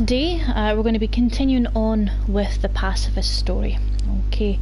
today uh, we're going to be continuing on with the pacifist story. Okay,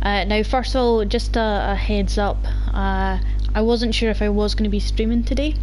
uh, now first of all, just a, a heads up, uh, I wasn't sure if I was going to be streaming today.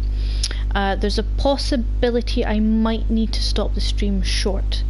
Uh, there's a possibility I might need to stop the stream short,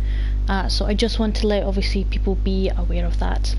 uh, so I just want to let obviously people be aware of that.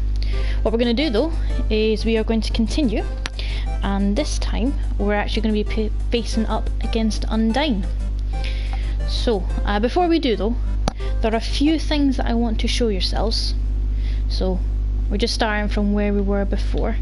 What we're going to do though is we are going to continue, and this time we're actually going to be facing up against Undyne. So, uh, before we do though, there are a few things that I want to show yourselves. So, we're just starting from where we were before.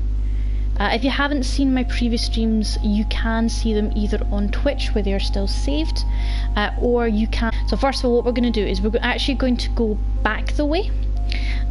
Uh, if you haven't seen my previous streams, you can see them either on Twitch where they are still saved, uh, or you can. So first of all, what we're going to do is we're actually going to go back the way.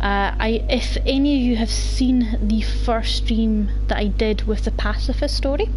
Uh, I, if any of you have seen the first stream that I did with the pacifist story,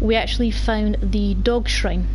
we actually found the dog shrine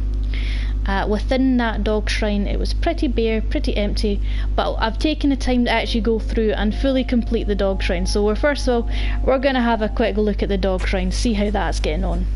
uh, within that dog shrine, it was pretty bare, pretty empty, but I've taken the time to actually go through and fully complete the dog shrine. So we're first of all, we're going to have a quick look at the dog shrine, see how that's getting on.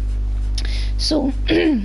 So,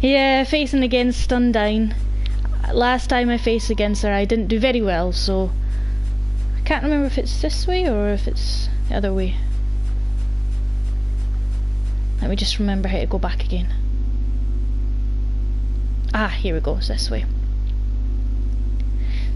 yeah, facing against Undyne. Last time I faced against her, I didn't do very well, so I can't remember if it's this way or if it's the other way. Let me just remember how to go back again. Ah, here we go, it's this way.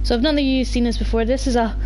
So if none of you have seen this before, this is a,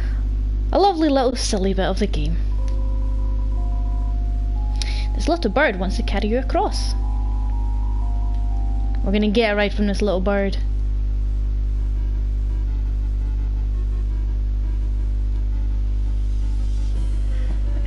a lovely little silly bit of the game. This little bird wants to carry you across. We're gonna get a ride from this little bird.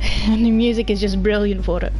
and the music is just brilliant for it.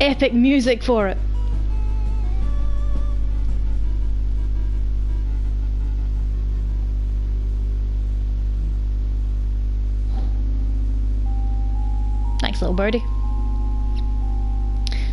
Epic music for it. Nice little birdie.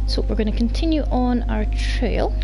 So we're going to continue on our trail.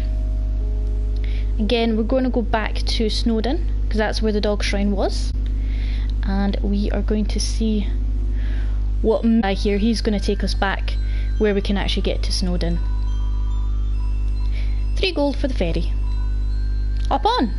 Again, we're going to go back to Snowdin, because that's where the dog shrine was. And we are going to see what I hear. He's going to take us back where we can actually get to Snowdin. Three gold for the ferry. Hop on!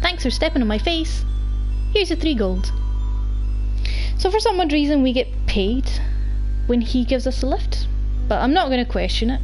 Thanks for stepping on my face. Here's your three gold. So for some odd reason we get paid when he gives us a lift. But I'm not going to question it.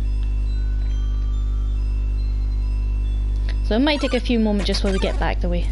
So it might take a few moments just while we get back the way.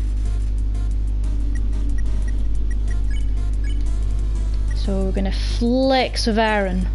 So we're gonna flex with Aaron.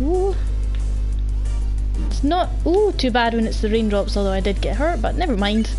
Ooh. It's not, ooh, too bad when it's the raindrops, although I did get hurt, but never mind.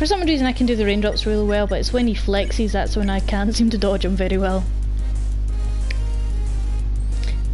For some reason I can do the raindrops really well, but it's when he flexes that's when I can't seem to dodge him very well.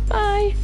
Bye!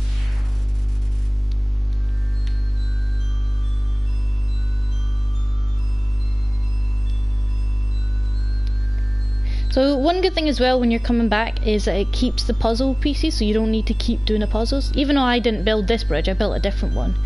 So one good thing as well when you're coming back is that it keeps the puzzle pieces so you don't need to keep doing the puzzles. Even though I didn't build this bridge, I built a different one.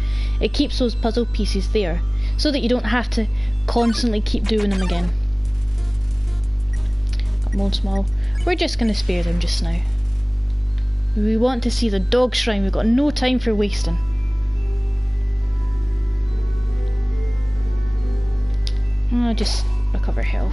It keeps those puzzle pieces there so that you don't have to constantly keep doing them again. Moldsmal. We're just going to spare them just now. We want to see the dog shrine. We've got no time for wasting. I'll just recover health.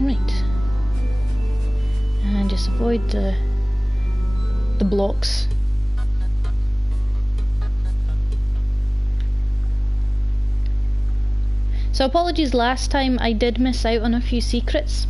Right. And just avoid the the blocks. So apologies last time I did miss out on a few secrets.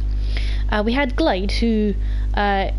Uh, we had Glyde who uh,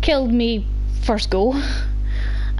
killed me first go.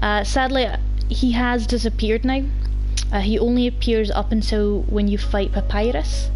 Uh, sadly he has disappeared now. Uh, he only appears up until when you fight Papyrus.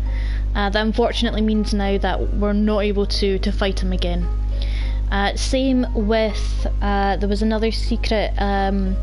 Uh, that unfortunately means now that we're not able to, to fight him again. Uh, same with, uh, there was another secret um,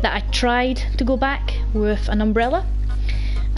that I tried to go back with an umbrella,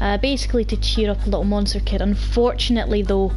uh, basically to cheer up a little monster kid. Unfortunately, though,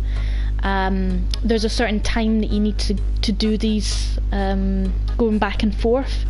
um, there's a certain time that you need to, to do these um, going back and forth,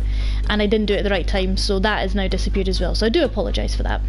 and I didn't do it at the right time, so that has now disappeared as well. So I do apologise for that.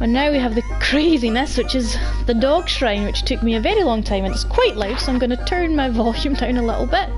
And now we have the craziness, which is the dog shrine, which took me a very long time, and it's quite loud, so I'm going to turn my volume down a little bit.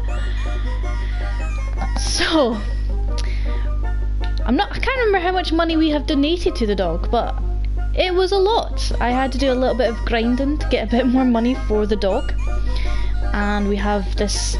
So, I'm not. I can't remember how much money we have donated to the dog, but it was a lot. I had to do a little bit of grinding to get a bit more money for the dog, and we have this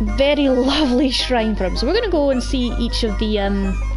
very lovely shrine for him. So we're going to go and see each of the um,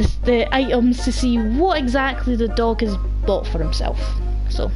the, the items to see what exactly the dog has bought for himself. So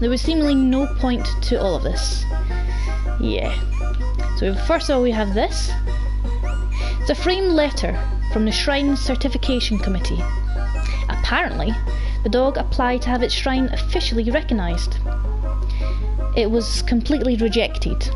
there was seemingly no point to all of this. Yeah. So first of all we have this. It's a framed letter from the Shrine Certification Committee. Apparently, the dog applied to have its shrine officially recognised. It was completely rejected.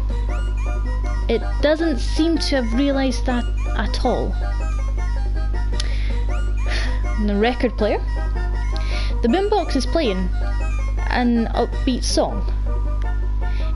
It doesn't seem to have realised that at all the record player. The boombox is playing an upbeat song.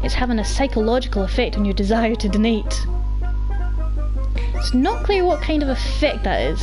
It's having a psychological effect on your desire to donate. It's not clear what kind of effect that is.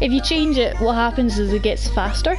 If you change it, what happens is it gets faster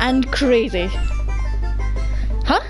and crazy. Huh?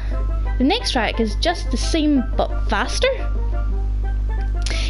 The next track is just the same but faster?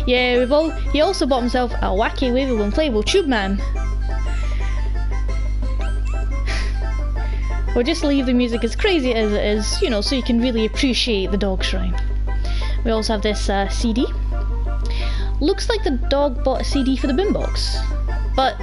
Yeah, we've all, he also bought himself a wacky, waveable, inflatable tube man. we'll just leave the music as crazy as it is, you know, so you can really appreciate the dog shrine. We also have this uh, CD. Looks like the dog bought a CD for the boombox, but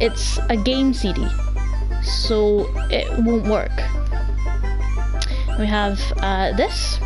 it's a game CD, so it won't work. We have uh, this.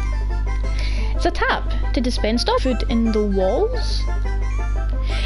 It's a tap to dispense dog food in the walls.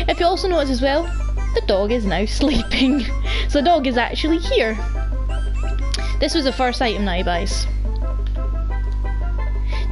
If you also notice as well, the dog is now sleeping. so the dog is actually here. This was the first item that he buys.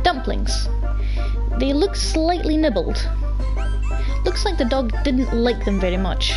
Dumplings. They look slightly nibbled. Looks like the dog didn't like them very much.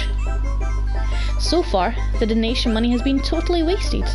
So far, the donation money has been totally wasted.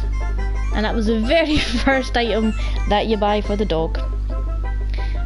And that was the very first item that you buy for the dog.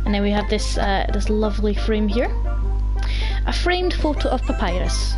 And then we have this uh, this lovely frame here. A framed photo of Papyrus.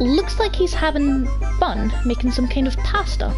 Looks like he's having fun making some kind of pasta.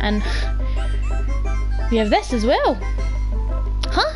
And we have this as well. Huh?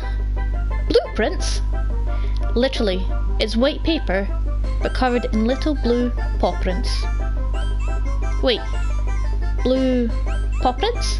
Blueprints? Literally, it's white paper, but covered in little blue paw prints. Wait, blue paw prints?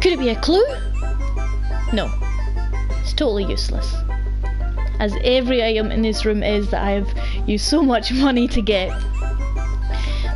Could it be a clue? No, it's totally useless. As every item in this room is that I have used so much money to get.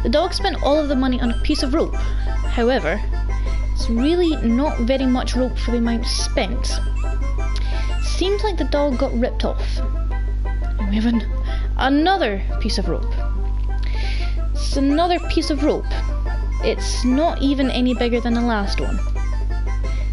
The dog spent all of the money on a piece of rope. However, it's really not very much rope for the amount spent. Seems like the dog got ripped off. And we have an, another piece of rope. It's another piece of rope. It's not even any bigger than the last one.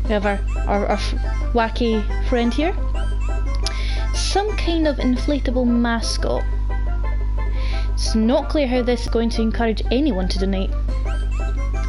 We have our, our, wacky friend here. Some kind of inflatable mascot. It's not clear how this is going to encourage anyone to donate.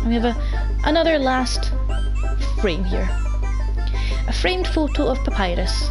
We have a, another last frame here. A framed photo of Papyrus.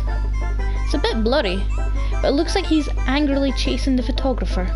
It's a bit blurry, but it looks like he's angrily chasing the photographer.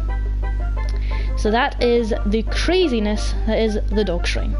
So that is the craziness that is the dog shrine.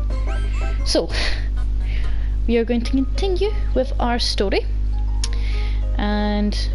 So, we are going to continue with our story. And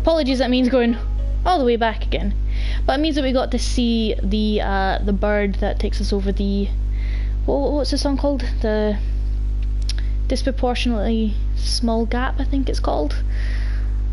apologies, that means going all the way back again. But it means that we got to see the uh, the bird that takes us over the what, what's the song called? The disproportionately small gap, I think it's called.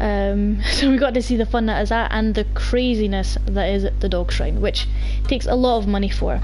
Um, so we got to see the fun that is that and the craziness that is the dog shrine, which takes a lot of money for.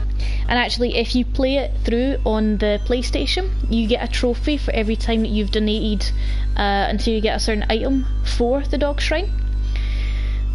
And actually, if you play it through on the PlayStation, you get a trophy for every time that you've donated uh, until you get a certain item for the dog shrine.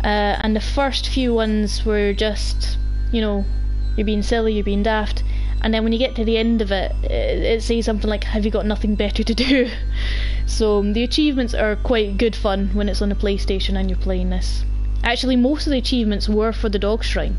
Uh, and the first few ones were just, you know, you're being silly, you're being daft. And then when you get to the end of it, it, it says something like, "Have you got nothing better to do?" So um, the achievements are quite good fun when it's on the PlayStation and you're playing this. Actually, most of the achievements were for the dog shrine.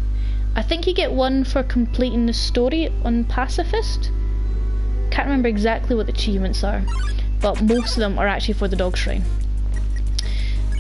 I think you get one for completing the story on Pacifist. Can't remember exactly what the achievements are, but most of them are actually for the dog shrine.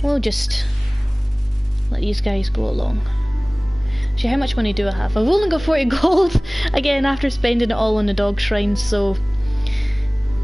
We'll just let these guys go along. Actually, how much money do I have? I've only got 40 gold, again, after spending it all on the dog shrine, so...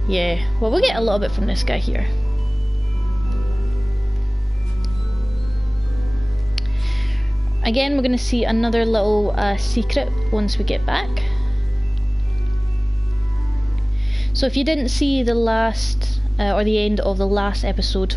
Yeah, well, we'll get a little bit from this guy here. Again, we're going to see another little uh, secret once we get back. So if you didn't see the last, uh, or the end of the last episode,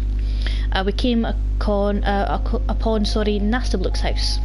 uh, we came upon, uh, upon sorry, Napstablook's house.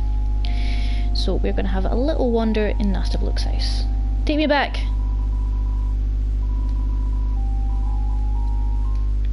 So we're going to have a little wander in Napstablook's house. Take me back!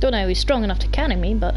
Don't know he's strong enough to carry me, but...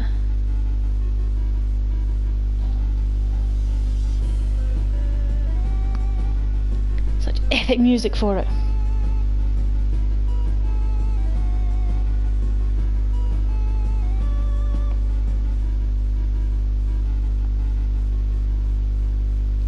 Such epic music for it.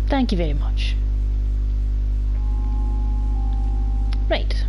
Thank you very much. Right.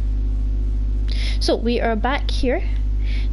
So we are back here.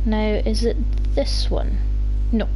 Now, is it this one? No.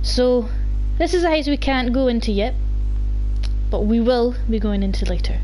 So, this is a house we can't go into yet, but we will be going into later.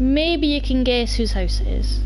Maybe you can guess whose house it is.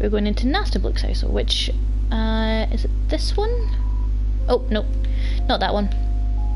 We're going into Napstablook's house, which, uh, is it this one? Oh, no, not that one.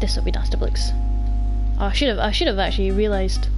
This will be Napstablook's. Oh, I should have, I should have actually realised.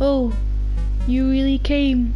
Oh, you really came.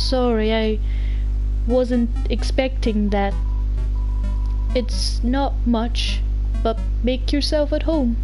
Sorry, I wasn't expecting that. It's not much, but make yourself at home.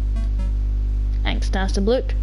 Thanks, Napstablook.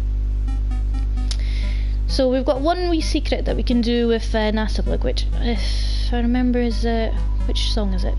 So we've got one wee secret that we can do with uh, Napstablook, which, if I remember, is uh, which song is it?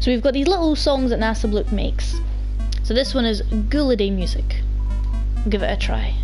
So we've got these little songs that Napstablook makes. So this one is Day music. Give it a try.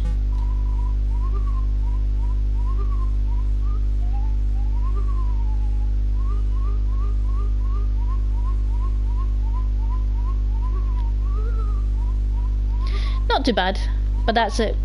Too bad, but that's it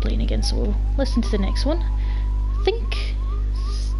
playing again, so we'll listen to the next one. I think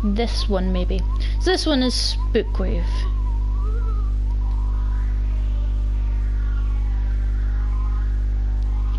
this one maybe. So this one is Spookwave.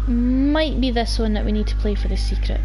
Might be this one that we need to play for the secret.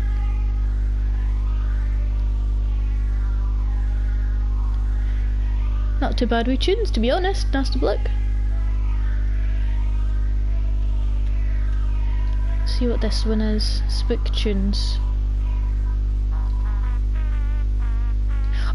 Not too bad with tunes, to be honest, Napstablook. See what this one is. Spook tunes.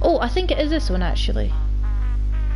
Oh, I think it is this one actually.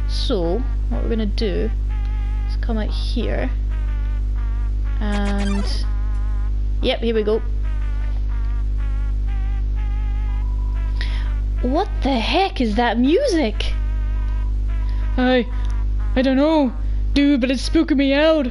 So, what we're gonna do is come out here and yep, here we go. What the heck is that music? I I don't know, dude, but it's spooking me out.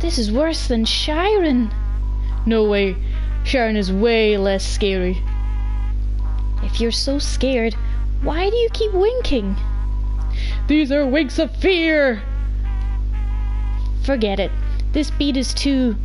This is worse than Shyren. No way. Shyren is way less scary. If you're so scared, why do you keep winking? These are winks of fear. Forget it. This beat is too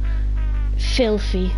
filthy.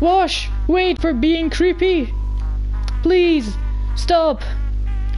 Wash, wait for being creepy. Please, stop.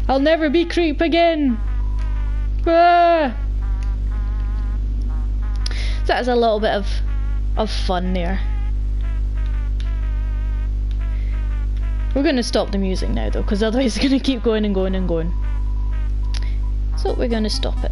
I'll never be creep again. Ah! So that's a little bit of of fun there. We're going to stop the music now though, because otherwise it's going to keep going and going and going. So we're going to stop it.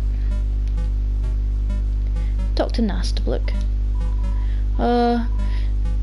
Dr. Napstablook. Uh,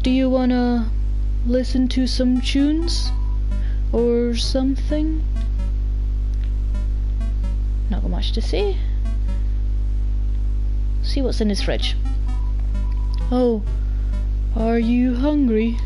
do you want to listen to some tunes? Or something? Not much to say see what's in his fridge. Oh, are you hungry?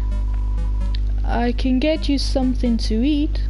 I can get you something to eat.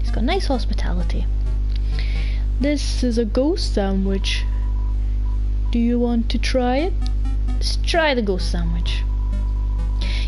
He's got nice hospitality. This is a ghost sandwich. Do you want to try it? Let's try the ghost sandwich.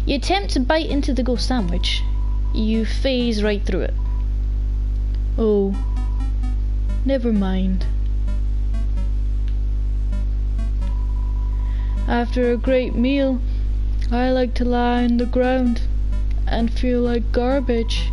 You attempt to bite into the ghost sandwich. You phase right through it. Oh, never mind. After a great meal, I like to lie on the ground and feel like garbage.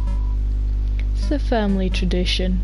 It's a family tradition.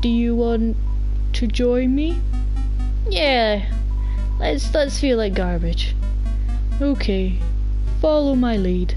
Do you want to join me? Yeah, let's let's feel like garbage. Okay, follow my lead.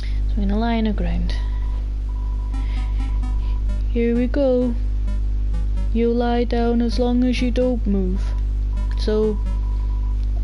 So I'm gonna lie on the ground. Here we go. You lie down as long as you don't move. So,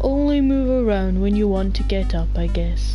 only move around when you want to get up, I guess.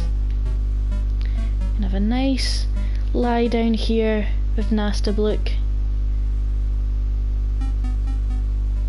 And have a nice lie down here with Napstablook.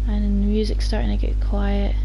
And the music's starting to get quiet.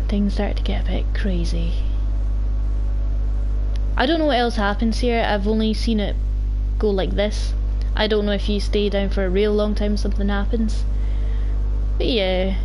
And things start to get a bit crazy. I don't know what else happens here, I've only seen it go like this. I don't know if you stay down for a real long time something happens. But yeah,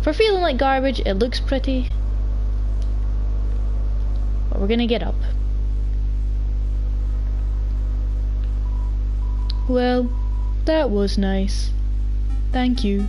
for feeling like garbage, it looks pretty. But we're gonna get up. Well, that was nice. Thank you.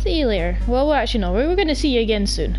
See you later. Well, actually no, we're gonna see you again soon.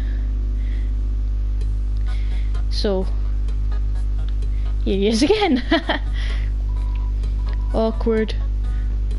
So, here he is again. Awkward.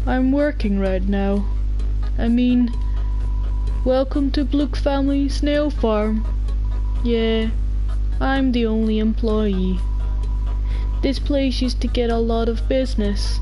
I'm working right now. I mean, welcome to Blook Family Snail Farm. Yeah, I'm the only employee. This place used to get a lot of business,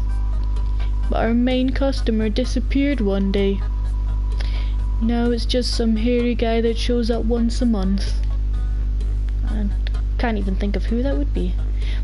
but our main customer disappeared one day. Now it's just some hairy guy that shows up once a month. I can't even think of who that would be.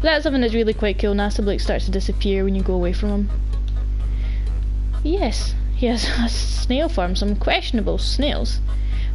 But that's something that's really quite cool. Napstablook starts to disappear when you go away from him. Yes, he has a snail farm, some questionable snails.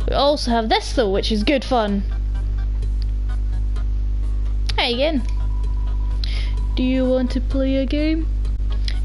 We also have this though, which is good fun. Hi again. Do you want to play a game?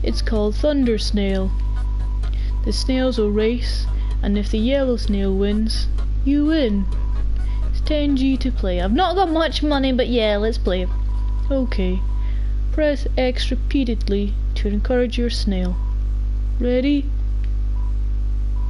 It's called Thunder Snail. The snails will race, and if the yellow snail wins, you win. It's 10G to play. I've not got much money, but yeah, let's play. Okay. Press X repeatedly to encourage your snail. Ready?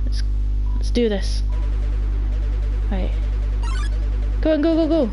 Let's let's do this. Right. Go on, go, go, go.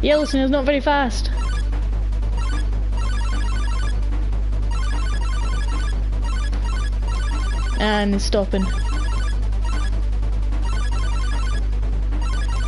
Yellow snail's not very fast. And it's stopping.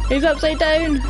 He's upside down.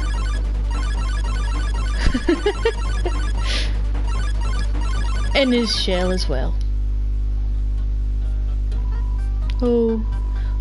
In his shell as well. Oh,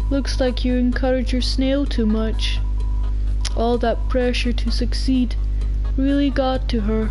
looks like you encourage your snail too much. All that pressure to succeed really got to her.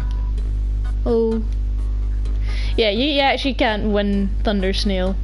Oh. Yeah, you, you actually can't win Thunder Snail.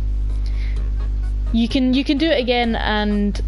You can you can do it again and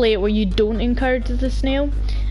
play it where you don't encourage the snail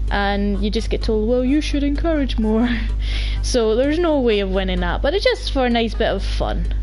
and you just get told, well, you should encourage more. so there's no way of winning that, but it's just for a nice bit of fun.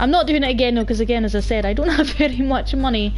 I'm not doing it again though, because again, as I said, I don't have very much money.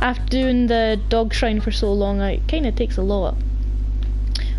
After doing the dog shrine for so long, it kind of takes a lot.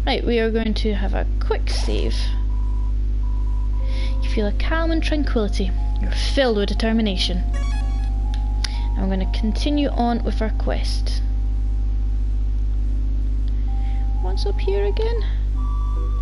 Right, we are going to have a quick save. You feel a calm and tranquility. You're filled with determination. I'm going to continue on with our quest. What's up here again?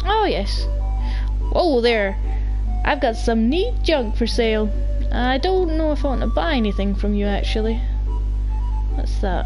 Oh, yes. Oh, there. I've got some neat junk for sale. I don't know if I want to buy anything from you, actually. What's that?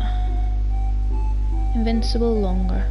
Invincible longer.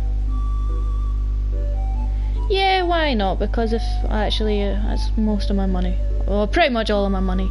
Yeah, why not? Because if actually uh, that's most of my money. Well, pretty much all of my money.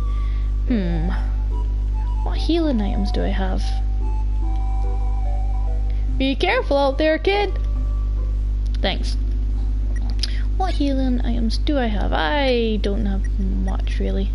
Hmm. What healing items do I have? Be careful out there, kid! Thanks. What healing items do I have? I don't have much, really.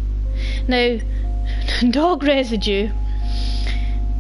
Now, dog residue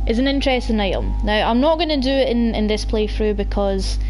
is an interesting item. Now, I'm not going to do it in, in this playthrough because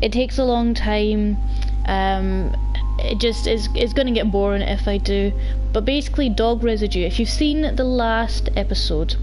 it takes a long time. Um, it just is it's going to get boring if I do. But basically, dog residue. If you've seen the last episode,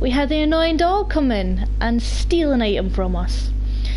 we had the annoying dog come in and steal an item from us.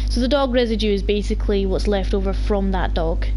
So the dog residue is basically what's left over from that dog.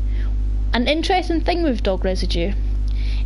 An interesting thing with dog residue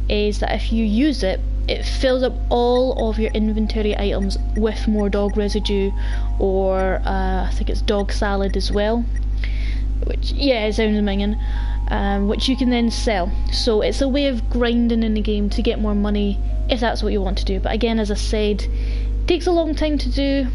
is that if you use it, it fills up all of your inventory items with more dog residue, or uh, I think it's dog salad as well. Which yeah, it sounds minging um, which you can then sell. So it's a way of grinding in the game to get more money if that's what you want to do. But again, as I said, it takes a long time to do.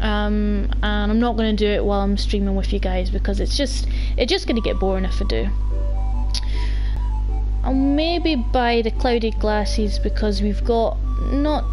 Um, and I'm not going to do it while I'm streaming with you guys because it's just it's just going to get boring if I do. I'll maybe buy the clouded glasses because we've got not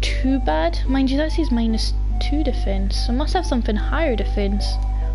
too bad. Mind you, that says minus two defense. I must have something higher defense.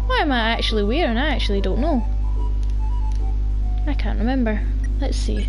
Why am I actually wearing? I actually don't know. I can't remember. Let's see.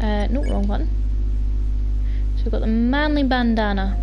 Uh, no, wrong one. So we've got the manly bandana.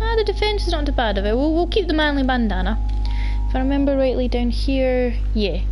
Ah, the defence is not too bad of it. We'll, we'll keep the manly bandana. If I remember rightly, down here, yeah.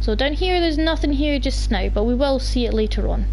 So down here, there's nothing here just now, but we will see it later on.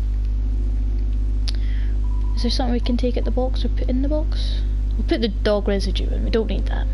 Is there something we can take at the box or put in the box? We'll put the dog residue in. We don't need that.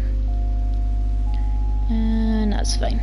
And that's fine.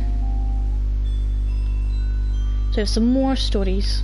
We have some more stories.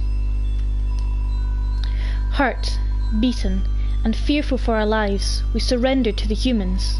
Hurt, beaten, and fearful for our lives, we surrendered to the humans.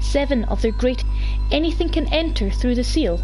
Seven of their great anything can enter through the seal,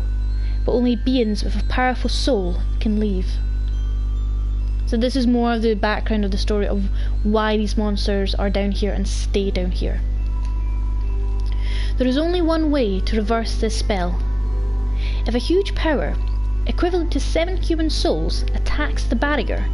but only beings with a powerful soul can leave. So this is more of the background of the story of why these monsters are down here and stay down here. There is only one way to reverse this spell. If a huge power equivalent to seven human souls, attacks the barrier,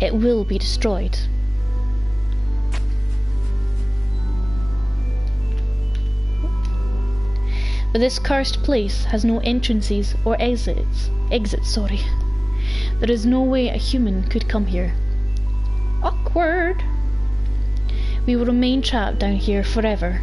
it will be destroyed. But this cursed place has no entrances or exits. Exits, sorry. There is no way a human could come here. Awkward. We will remain trapped down here forever.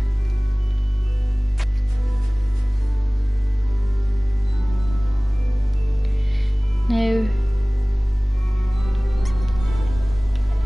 Now,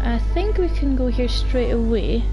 I think we can go here straight away.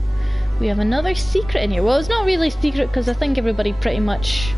We have another secret in here. Well, it's not really secret because I think everybody pretty much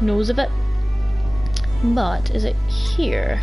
knows of it. But, is it here?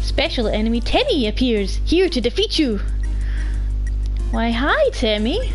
Special enemy Temmie appears, here to defeat you. Why, hi, Temmie.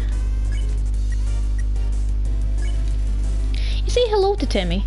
Say hello to Temmie.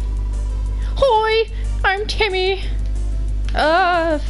Hi, I'm Temmie. Ah,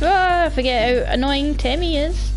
I forget how annoying Temmie is.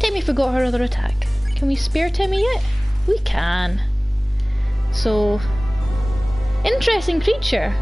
Temmie forgot her other attack. Can we spare Temmie yet? We can. So, interesting creature.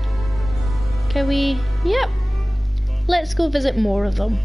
Can we? Yep. Let's go visit more of them.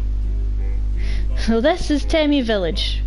So this is Temmie Village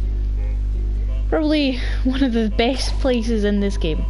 probably one of the best places in this game.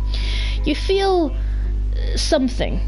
You feel uh, something.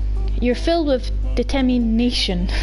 You're filled with determination.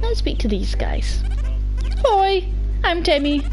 Let's speak to these guys. Hi, I'm Temmie.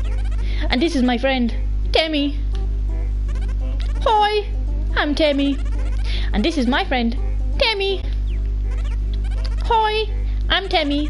And this is my friend, Temmie. Hi, I'm Temmie. And this is my friend, Temmie. Hi, I'm Temmie.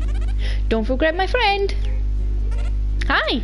Don't forget my friend. Hi,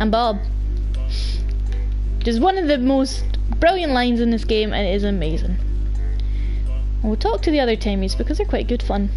and Bob. Just one of the most brilliant lines in this game and it is amazing. And we'll talk to the other Temmies because they're quite good fun.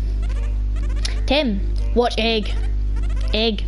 Tim, watch egg. Egg.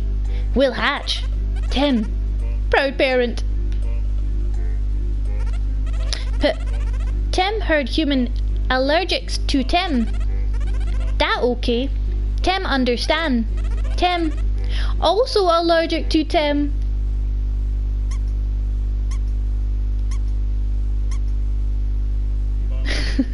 Will hatch. Tim, proud parent. P Tim heard human allergics to Tim. That okay. Tim understand. Tim also allergic to Tim.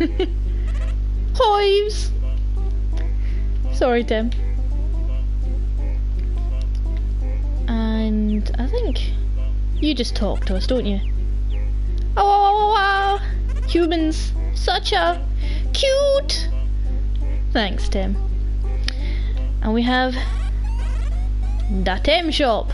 Hives! Sorry, Tim. And I think you just talk to us, don't you? Oh, humans, such a cute. Thanks, Tim. And we have Tim shop.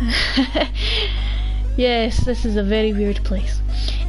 yes, this is a very weird place.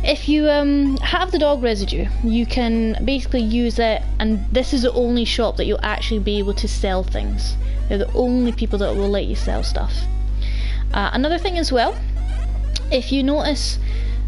If you um, have the dog residue, you can basically use it, and this is the only shop that you'll actually be able to sell things. They're the only people that will let you sell stuff. Uh, another thing as well, if you notice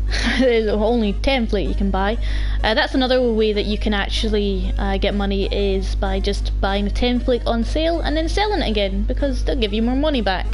there's only template you can buy. Uh, that's another way that you can actually uh, get money is by just buying a template on sale and then selling it again because they'll give you more money back.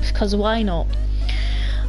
Because why not?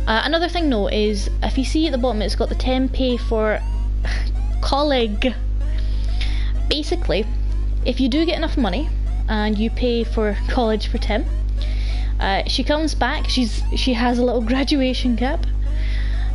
Uh, another thing though is if you see at the bottom it's got the 10p for colleague. Basically, if you do get enough money and you pay for college for Tim, uh, she comes back. She's she has a little graduation cap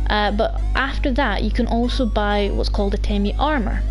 uh, but after that, you can also buy what's called a Temmie armor.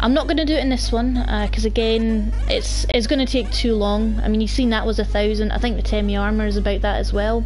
I'm not going to do it in this one because uh, again, it's it's going to take too long. I mean, you've seen that was a thousand. I think the Temmie armor is about that as well.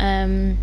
Um,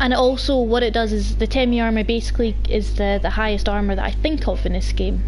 and also, what it does is the Temmie armor basically is the the highest armor that I think of in this game,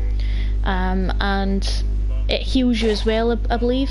um, and it heals you as well, I, I believe.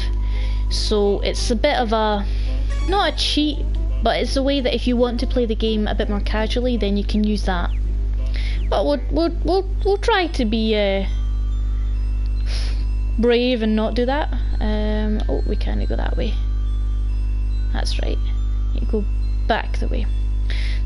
So it's a bit of a not a cheat, but it's a way that if you want to play the game a bit more casually, then you can use that. But we'll we'll we'll, we'll try to be uh, brave and not do that. Um, oh, we can't go that way. That's right. You go back the way.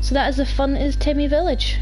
So that is the fun is Temmie Village.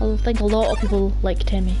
I think a lot of people like Temmie.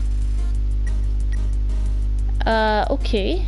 Uh, okay.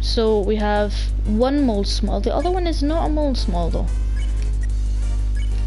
So we have one Moldsmal. The other one is not a Moldsmal though.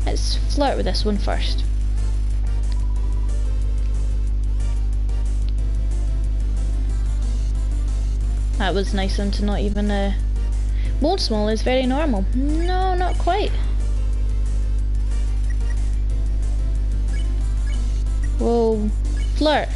Let's flirt with this one first. That was nice of them to not even... Uh... Moldsmal is very normal. No, not quite. Whoa. Flirt.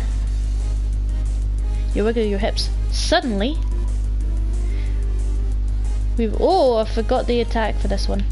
You wiggle your hips. Suddenly, We've oh, I forgot the attack for this one.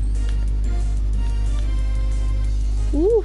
Ooh.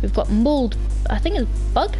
We've got mold. I think it's bug.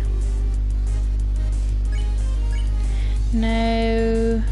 Now,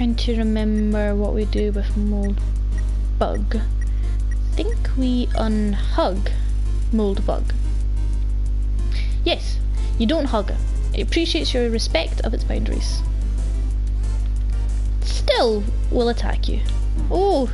trying to remember what we do with mold bug. I think we unhug Moldbygg. Yes, you don't hug it. Appreciates your respect of its boundaries. Still will attack you. Oh!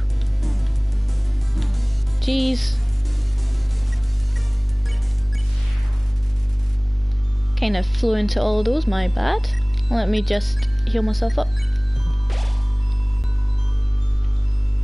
Jeez. Kind of flew into all those, my bad. Let me just heal myself up.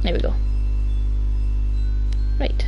There we go. Right.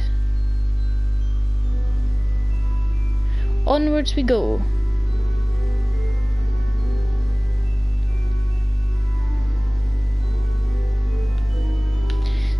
Onwards we go.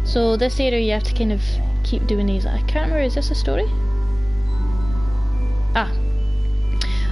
So this area you have to kind of keep doing these. I can't remember, is this a story? Ah.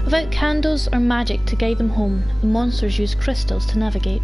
Without candles or magic to guide them home, the monsters use crystals to navigate.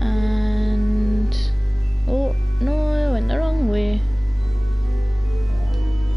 And... No, I went the wrong way.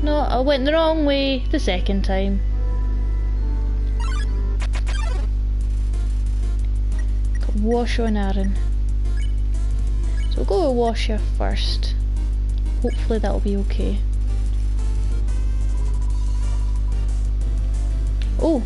No, I went the wrong way the second time. Wash on Aaron. So we'll go with washer first. Hopefully that'll be okay. Oh!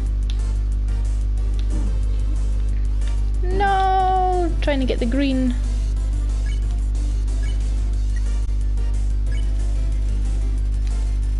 No! Trying to get the green.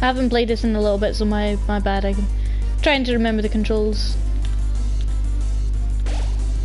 I haven't played this in a little bit, so my, my bad. I'm trying to remember the controls.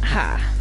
Ha!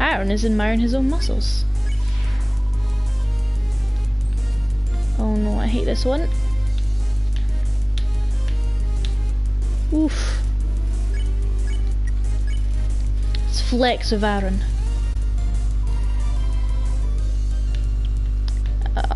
Aaron is admiring his own muscles. Oh no, I hate this one. Oof. It's flex of Aaron.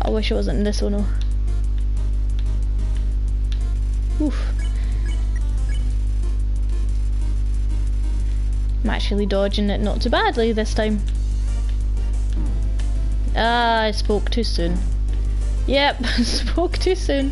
I wish it wasn't in this one though. Oof. I'm actually dodging it not too badly this time. Ah, I spoke too soon. Yep, spoke too soon.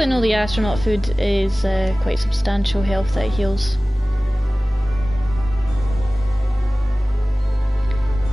I know the astronaut food is uh, quite substantial health that heals.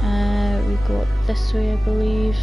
Uh, we go up this way I believe.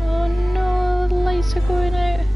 Oh no, the lights are going out.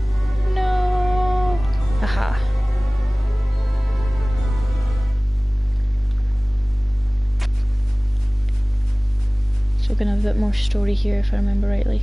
No. Aha. So we're gonna have a bit more story here if I remember rightly.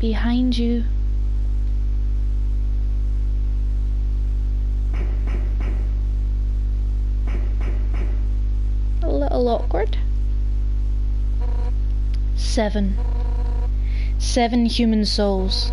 Behind you. A little awkward. Seven. Seven human souls.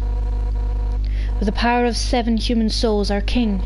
With the power of seven human souls, our king,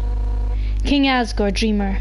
King Asgore Dreemurr,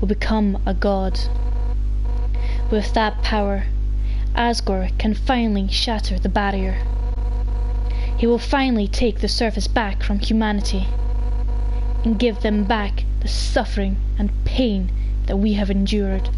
will become a god. With that power, Asgore can finally shatter the barrier he will finally take the surface back from humanity and give them back the suffering and pain that we have endured.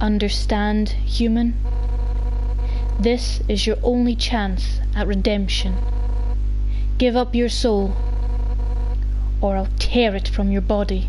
Understand, human? This is your only chance at redemption. Give up your soul, or I'll tear it from your body.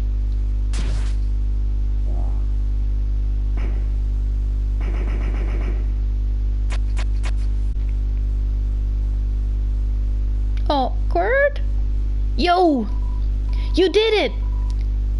You did it!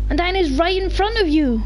And Undyne's right in front of you!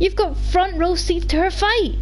You've got front row seats to her fight!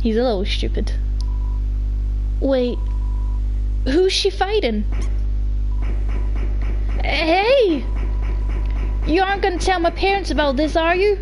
He's a little stupid. Wait, who's she fighting? Hey! You aren't gonna tell my parents about this, are you?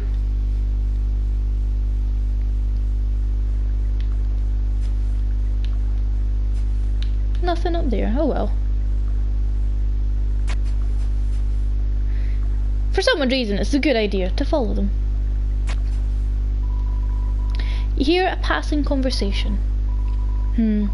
Nothing up there, oh well. For some reason, it's a good idea to follow them. You hear a passing conversation. Hmm.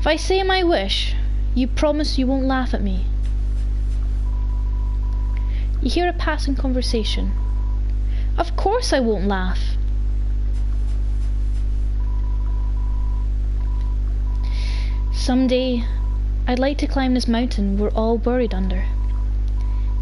If I say my wish, you promise you won't laugh at me. You hear a passing conversation. Of course I won't laugh. Someday, I'd like to climb this mountain we're all buried under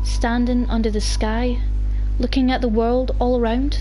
standing under the sky, looking at the world all around.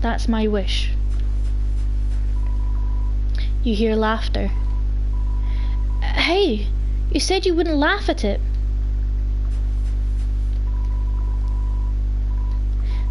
That's my wish. You hear laughter. Hey, you said you wouldn't laugh at it.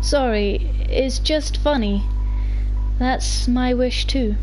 Sorry, it's just funny. That's my wish too.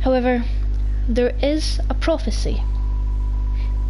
However, there is a prophecy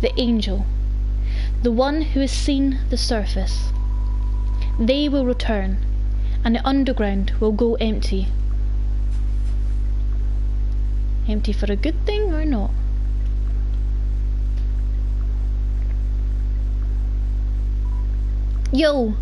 the angel, the one who has seen the surface. They will return, and the underground will go empty. Empty for a good thing or not? Yo,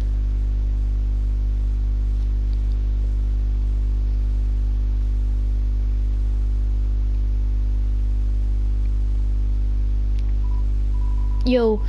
Yo,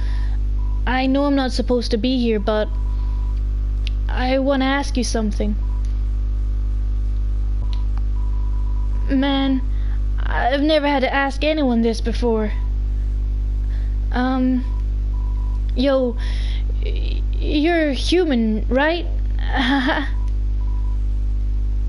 I know I'm not supposed to be here, but I want to ask you something. Man, I've never had to ask anyone this before. Um, yo, you're human, right?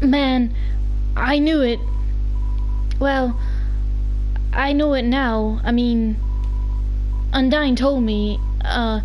Man, I knew it. Well, I know it now. I mean, Undyne told me, uh,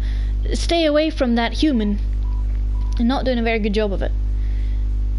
stay away from that human. And not doing a very good job of it.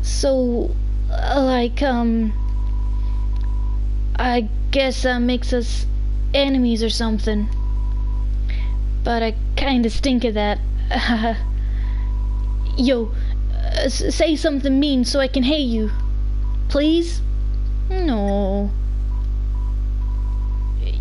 So, uh, like, um, I guess that makes us enemies or something. But I kinda stink of that. Yo, uh, say something mean so I can hate you. Please? No.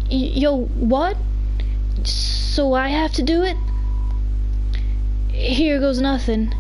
Yo, what? So I have to do it? Here goes nothing.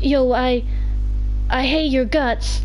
Yo, I... I hate your guts.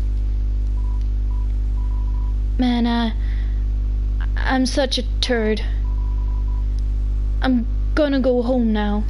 Man, I... I'm such a turd. I'm gonna go home now.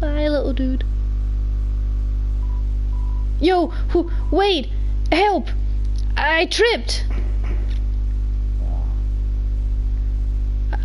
Bye, little dude. Yo, who wait! Help! I tripped!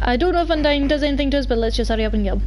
I don't know if Undyne does anything to us, but let's just hurry up and get go.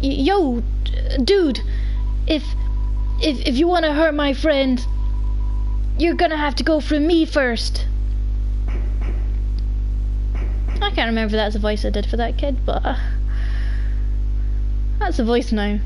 yo, dude, if if if you want to hurt my friend, you're gonna have to go through me first. I can't remember that's the voice I did for that kid, but uh, that's the voice now.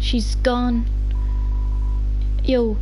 She's gone. Yo,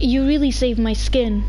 you really saved my skin.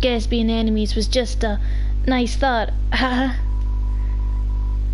Guess being enemies was just a nice thought, haha.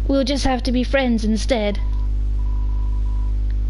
we'll just have to be friends instead.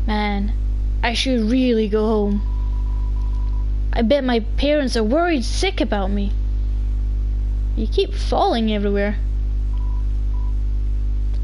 Man, I should really go home. I bet my parents are worried sick about me. You keep falling everywhere.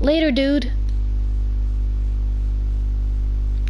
Later, dude.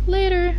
Later.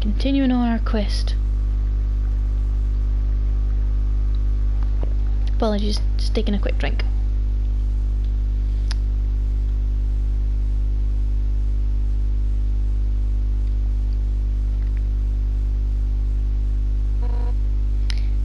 Continuing on our quest. Apologies, just taking a quick drink.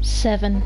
Seven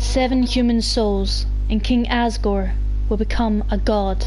seven human souls, and King Asgore will become a god.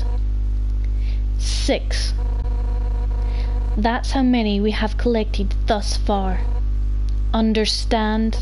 Six. That's how many we have collected thus far. Understand?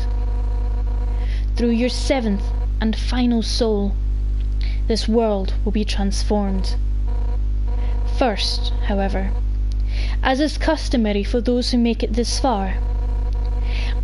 Through your seventh and final soul, this world will be transformed. First, however, as is customary for those who make it this far,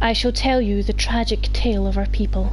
I shall tell you the tragic tale of our people.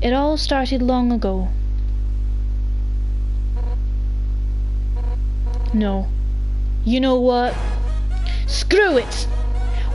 It all started long ago. No. You know what? Screw it!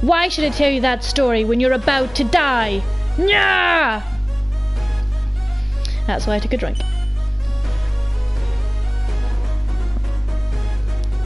Why should I tell you that story when you're about to die? Nya! That's why I took a drink.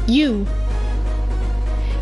You.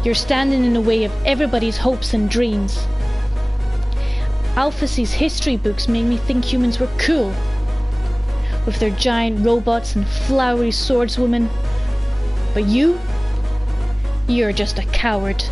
You're standing in the way of everybody's hopes and dreams. Alphys's history books made me think humans were cool. With their giant robots and flowery swordswomen. But you? You're just a coward.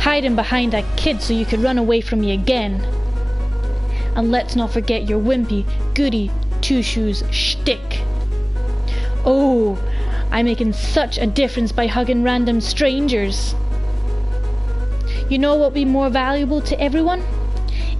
Hiding behind that kid so you could run away from me again. And let's not forget your wimpy, goody, two shoes shtick. Oh, I'm making such a difference by hugging random strangers. You know what would be more valuable to everyone?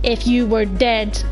if you were dead.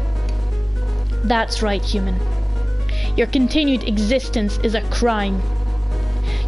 That's right, human. Your continued existence is a crime.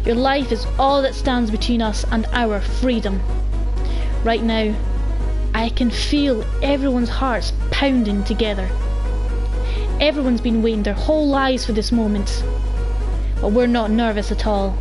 Your life is all that stands between us and our freedom. Right now, I can feel everyone's hearts pounding together. Everyone's been waiting their whole lives for this moment. But we're not nervous at all.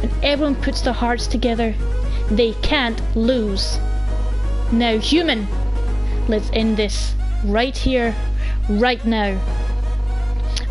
When everyone puts their hearts together, they can't lose. Now, human! Let's end this right here, right now.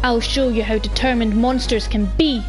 I'll show you how determined monsters can be.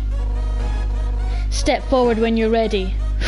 Step forward when you're ready.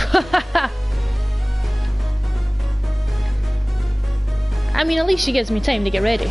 I mean, at least she gives me time to get ready.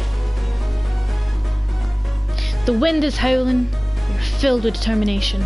The wind is howling. You're filled with determination.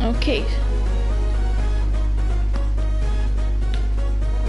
Okay,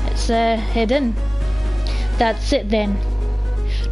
Let's uh, hidden. That's it then.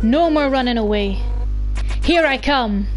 No more running away. Here I come.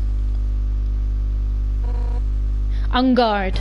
On guard.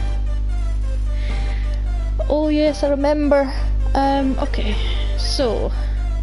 Oh yes, I remember. Um, okay. So,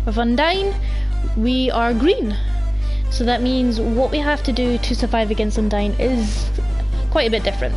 Undyne, we are green. So that means what we have to do to survive against Undyne is quite a bit different.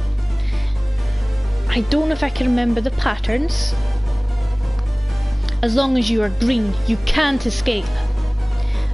I don't know if I can remember the patterns, as long as you are green, you can't escape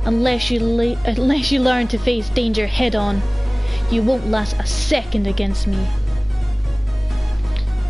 unless you unless you learn to face danger head on. You won't last a second against me.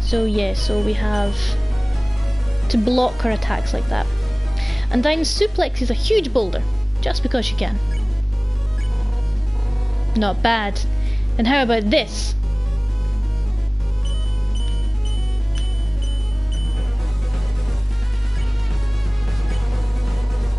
So yeah, so we have to block her attacks like that. And then suplex is a huge boulder, just because you can. Not bad. And how about this?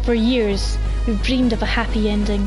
For years, we've dreamed of a happy ending.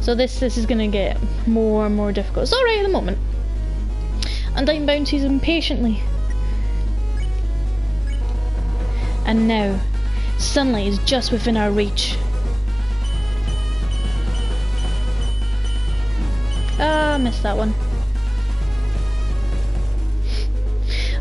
So this this is gonna get more and more difficult. It's alright at the moment. Undyne bounces impatiently. And now, sunlight is just within our reach. Ah, missed that one.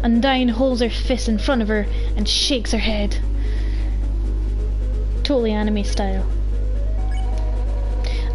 Undyne holds her fist in front of her and shakes her head. Totally anime style.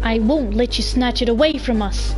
I won't let you snatch it away from us.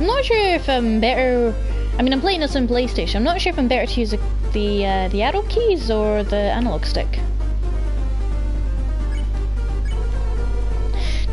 I'm not sure if I'm better. I mean, I'm playing this on PlayStation. I'm not sure if I'm better to use the the, uh, the arrow keys or the analog stick.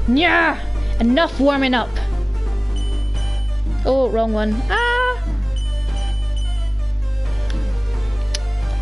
Yeah, enough warming up. Oh, wrong one. Ah.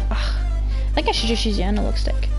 I think I should just use the analog stick.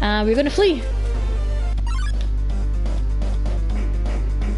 Uh, we're gonna flee.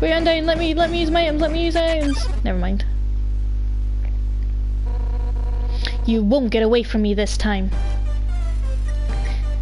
Wait, Undyne, let me let me use my items, let me use items. Never mind. You won't get away from me this time.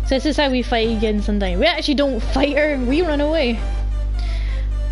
So this is how we fight against Undyne. We actually don't fight her, we run away.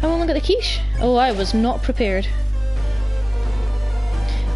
I to look at the quiche. Oh, I was not prepared.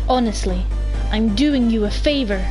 Honestly, I'm doing you a favour.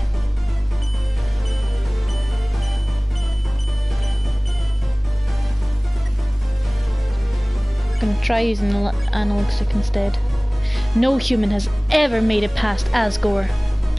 I'm gonna try using the analog stick instead. No human has ever made it past Asgore.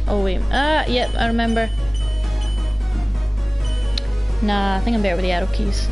Oh wait, ah, yep, I remember. Nah, I think I'm better with the arrow keys.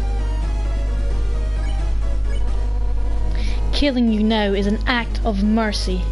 Killing you now is an act of mercy.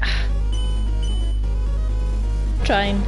Trying.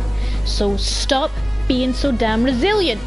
So stop being so damn resilient.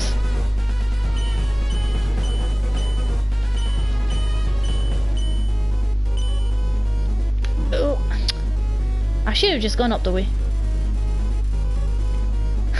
Oh. I should have just gone up the way.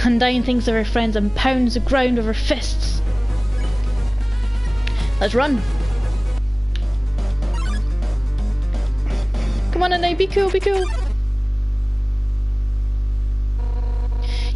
Undyne thinks of her friends and pounds the ground with her fists. Let's run. Come on, Undyne, be cool, be cool.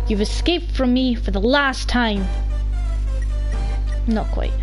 You've escaped from me for the last time. Not quite.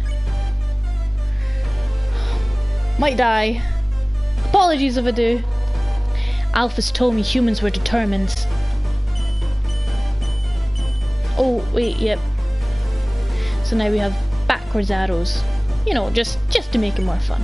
Might die. Apologies if I do. Alphys told me humans were determined. Oh, wait, yep. So now we have backwards arrows. You know, just, just to make it more fun.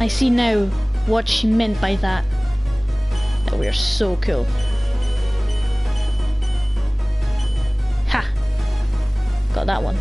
I see now what she meant by that. That we are so cool. Ha! Got that one.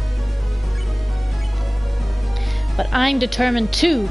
But I'm determined too.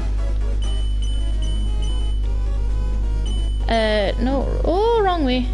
Uh, no. Oh, wrong way.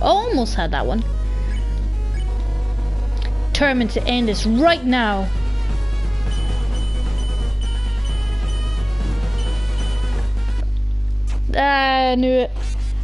Almost had that one. Determined to end this right now. Ah, I knew it.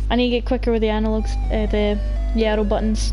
I need to get quicker with the analogs, uh, the, the arrow buttons.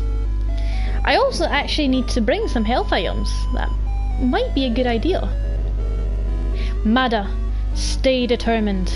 I also actually need to bring some health items. That might be a good idea. Mada, stay determined.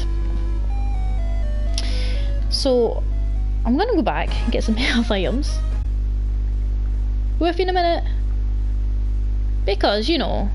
So I'm gonna go back and get some health items. With you in a minute. Because, you know,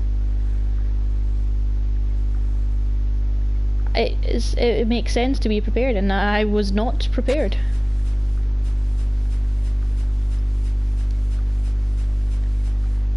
it, is, it makes sense to be prepared, and I was not prepared.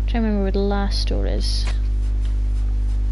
I'm trying to remember where the last store is.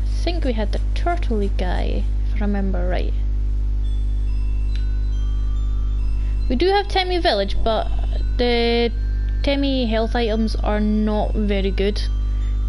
I think we had the turtley guy, if I remember right. We do have Temmie Village, but the Temmie health items are not very good.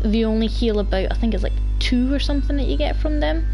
They only heal about, I think it's like two or something that you get from them.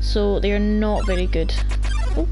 So they are not very good. Oh.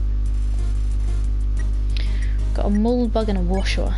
Got a Moldbygg and a Woshua.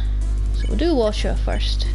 So we'll do Woshua first.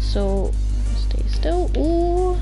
So, stay still. Ooh.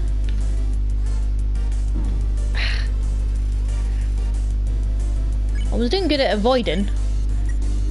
I was doing good at avoiding,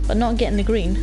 but not getting the green.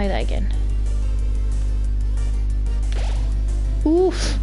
Try that again. Oof.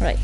Right.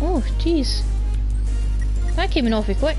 Oh, jeez. That came in awfully quick.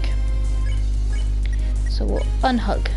So we'll unhug.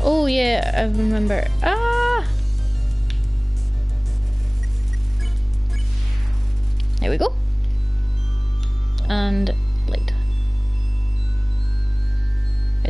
Oh yeah, I remember. Ah! There we go. And light.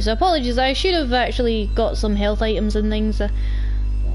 So apologies, I should have actually got some health items and things, uh,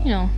you know.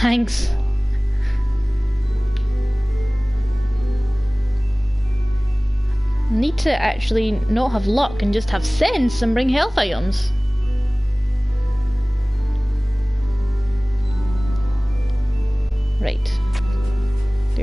Thanks. Need to actually not have luck and just have sense and bring health items.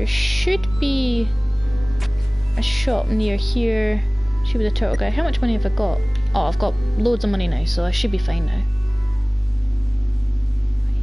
There should be a shop near here. Should be the turtle guy. How much money have I got? Oh, I've got loads of money now, so I should be fine now.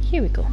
Here we go.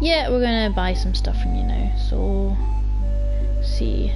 Yeah, we're gonna buy some stuff from you now. So, see.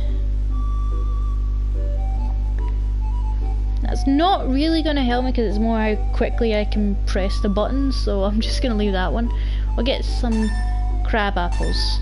That's not really to help me because it's more how quickly I can press the buttons, so I'm just to leave that one. I'll get some crab apples.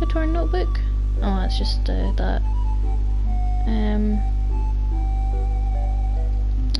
A torn notebook? Oh, that's just uh, that. Um,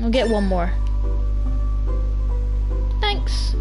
I'll get one more. Thanks.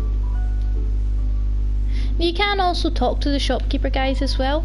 You can also talk to the shopkeeper guys as well.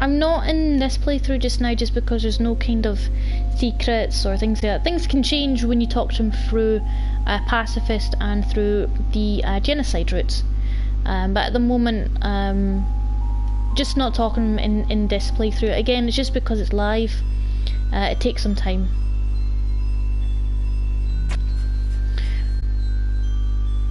I'm not in this playthrough just now just because there's no kind of secrets or things like that. Things can change when you talk to them through uh, pacifist and through the uh, genocide routes. Um, but at the moment, um, just not talking in, in this playthrough. Again, it's just because it's live. Uh, it takes some time.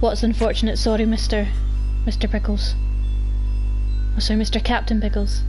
What's unfortunate? Sorry, Mr. Mr. Pickles. Oh, sorry, Mr. Captain Pickles.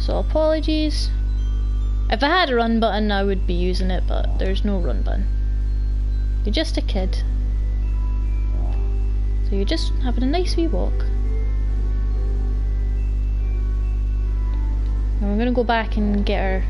So apologies. If I had a run button I would be using it but there's no run button. You're just a kid. So you're just having a nice wee walk. And we're gonna go back and get our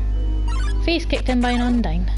face kicked in by an Undyne.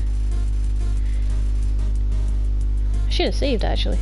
I should have saved actually.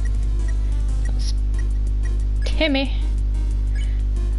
That's Temmie.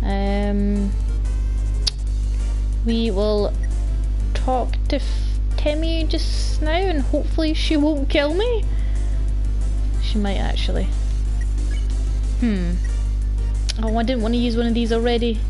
Um we will talk to Temmie just now and hopefully she won't kill me. She might actually. Hmm. Oh, I didn't want to use one of these already.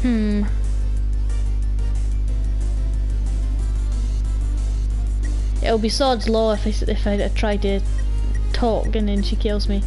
Hmm. It'll be Sod's Law if I, if I try to talk and then she kills me.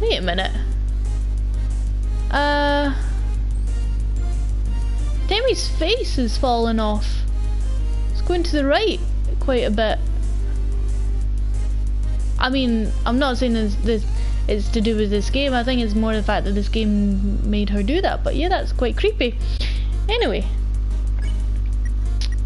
Wait a minute. Uh... Temmie's face is falling off. It's going to the right quite a bit. I mean, I'm not saying this, this it's to do with this game. I think it's more the fact that this game made her do that. But yeah, that's quite creepy. Anyway.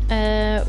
Uh,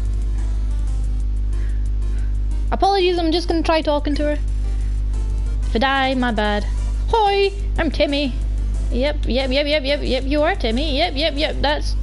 apologies, I'm just going to try talking to her. If I die, my bad. Hoi, I'm Temmie. Yep, yep, yep, yep, yep, yep, you are Temmie. Yep, yep, yep, that's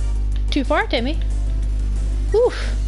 too far, Temmie. Oof.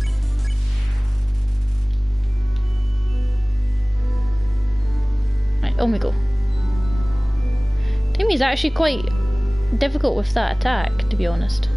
Oh my god. Temmie's actually quite difficult with that attack, to be honest.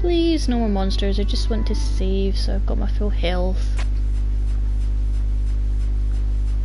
Please, no more monsters. I just want to save so I've got my full health.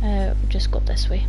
Uh, just got this way.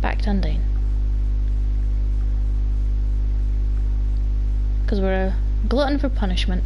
Back to Undyne. because we're a glutton for punishment.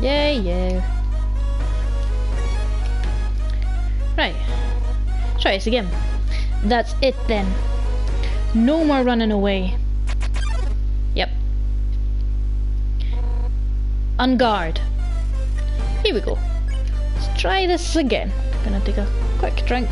Yeah, yeah. Right. Try this again. That's it then. No more running away. Yep. On guard. Here we go. Let's try this again. Gonna take a quick drink.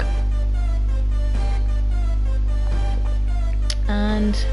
And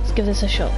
let's give this a shot.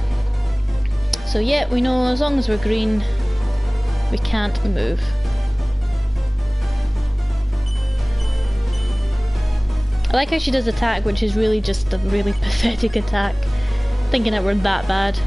So yeah, we know as long as we're green, we can't move. I like how she does attack, which is really just a really pathetic attack. Thinking that we're that bad.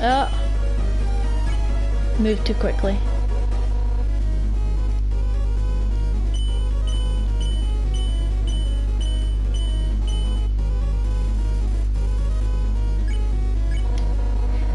Oh. Move too quickly.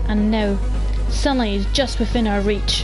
And now, sunlight is just within our reach.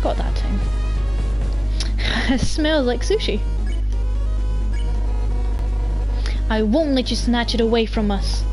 Got that time. smells like sushi. I won't let you snatch it away from us.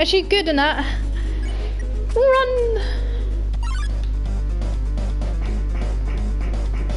Actually good in that. Run!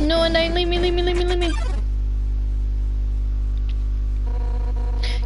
No, no, leave me, leave me, leave me, leave me.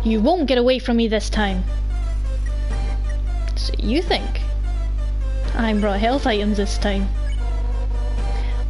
You won't get away from me this time. So you think I brought health items this time?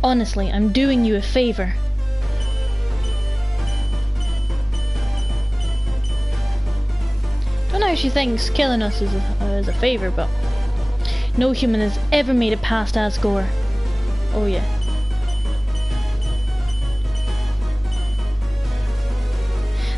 Honestly, I'm doing you a favour. Know she thinks killing us is a, is a favour, but no human has ever made it past Asgore. Oh yeah.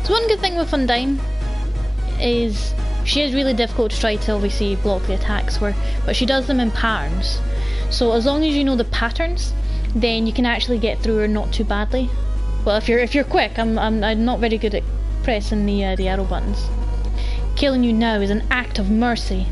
So one good thing with Undyne is she is really difficult to try to obviously block the attacks for, but she does them in patterns. So as long as you know the patterns, then you can actually get through her not too badly. Well, if you're if you're quick, I'm I'm, I'm not very good at pressing the uh, the arrow buttons. Killing you now is an act of mercy.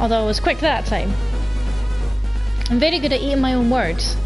Although I was quick that time. I'm very good at eating my own words.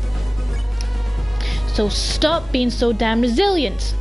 So stop being so damn resilient.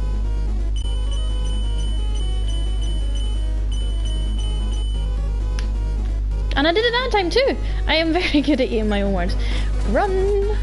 And I did it that time too. I am very good at eating my own words. Run!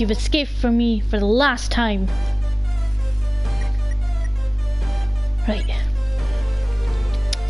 You've escaped from me for the last time. Right.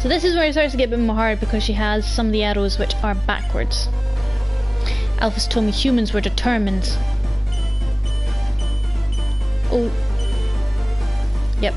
So this is where it starts to get a bit more hard because she has some of the arrows which are backwards. Alphys told me humans were determined. Oh. Yep.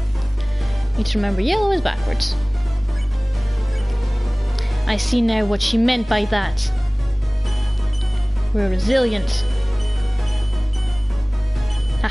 Need to remember yellow is backwards. I see now what she meant by that. We're resilient.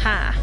Haha.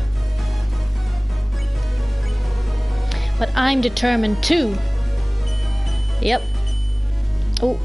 But I'm determined too. Yep. Oh.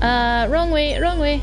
Uh, wrong way, wrong way.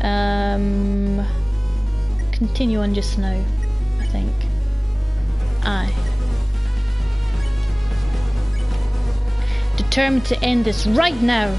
Um, continue on just now, I think. Aye. Determined to end this right now.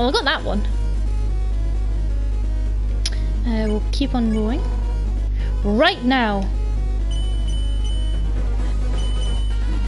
Well, I got that one. Uh, we'll keep on going. Right now.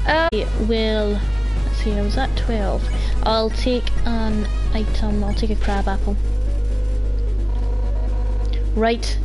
I will. Let's see, I was at 12. I'll take an item, I'll take a crab apple. Right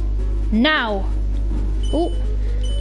now. Oh,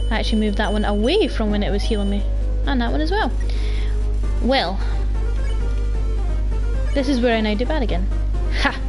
I actually moved that one away from when it was healing me. And that one as well. Well, this is where I now do bad again. Ha!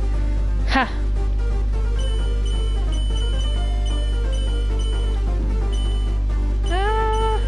Ha! Ah.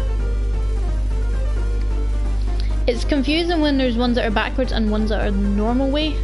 It's confusing when there's ones that are backwards and ones that are the normal way.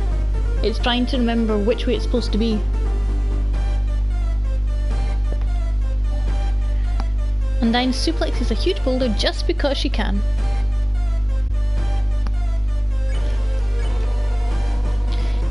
It's trying to remember which way it's supposed to be. Undyne suplexes a huge boulder just because she can.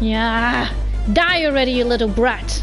Yeah, die already, you little brat.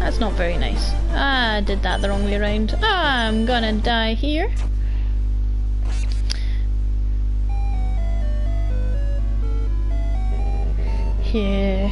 That's not very nice. Ah, I did that the wrong way around. I'm gonna die here. Yeah.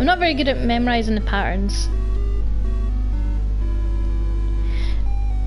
I'm not very good at memorising the patterns.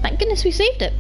Thank goodness we saved it.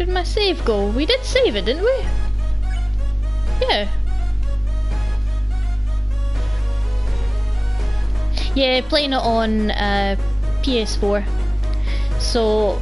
Did my save go? We did save it, didn't we? Yeah. Yeah, playing it on uh, PS4. So,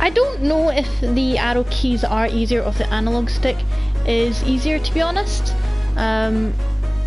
I don't know if the arrow keys are easier or the analog stick is easier to be honest. Um,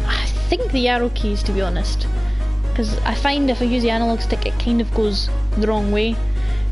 I think the arrow keys to be honest. Because I find if I use the analog stick it kind of goes the wrong way.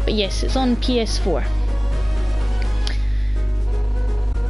But yes, it's on PS4.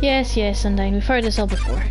Yes, yes, Undyne, we've heard this all before.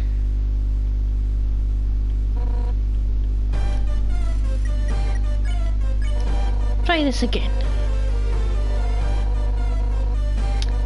Try this again.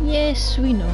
Yes, we know.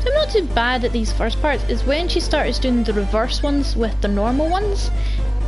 So I'm not too bad at these first parts. Is when she starts doing the reverse ones with the normal ones.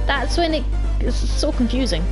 That's when it is so confusing.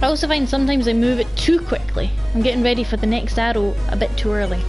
I also find sometimes I move it too quickly. I'm getting ready for the next arrow a bit too early.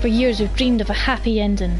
For years we've dreamed of a happy ending.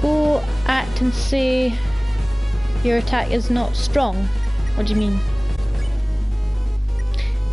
Go act and say your attack is not strong. What do you mean?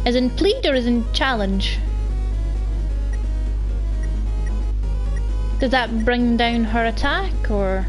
As in plead or as in challenge? Does that bring down her attack or?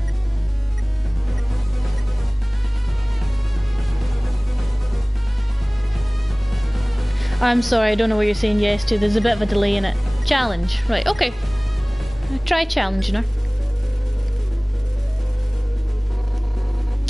I'm sorry, I don't know what you're saying yes to. There's a bit of a delay in it. Challenge. Right, okay. Try challenging her.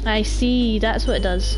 I see, that's what it does.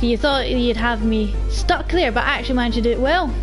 You thought you'd have me stuck there, but I actually managed to do it well.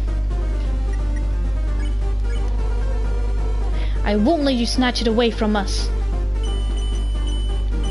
I won't let you snatch it away from us.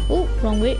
Oh, wrong way.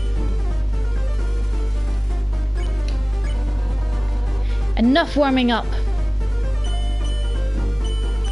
Enough warming up.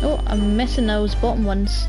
Oh, I'm missing those bottom ones.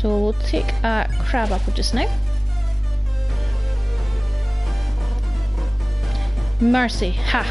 So we'll take a crab apple just now. Mercy, ha!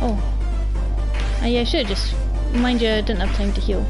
Oh. Uh, yeah, I should just... Mind you, I didn't have time to heal.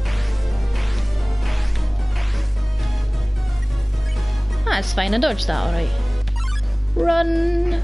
That's fine, I dodged that alright. Run!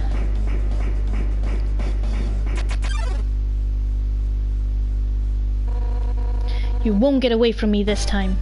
You won't get away from me this time.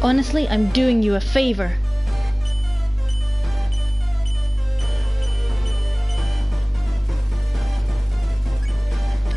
Honestly, I'm doing you a favor.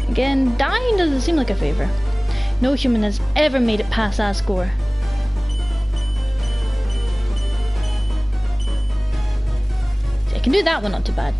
Again, dying doesn't seem like a favor. No human has ever made it past Asgore. I can do that one not too bad.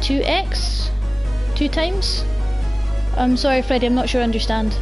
2x? Two times? I'm sorry Freddy, I'm not sure I understand.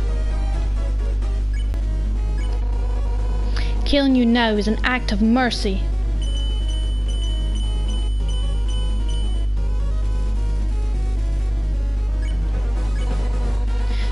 Killing you now is an act of mercy.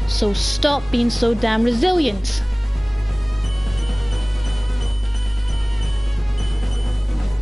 So stop being so damn resilient.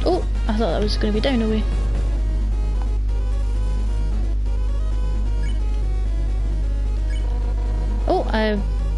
Oh, I thought that was going to be down a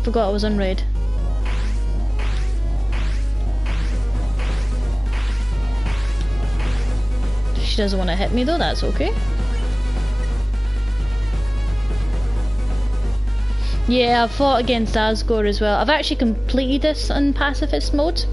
forgot I was unread. She doesn't want to hit me though, that's okay. Yeah, I've fought against Asgore as well. I've actually completed this in pacifist mode.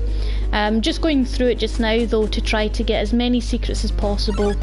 I'm just going through it just now though to try to get as many secrets as possible,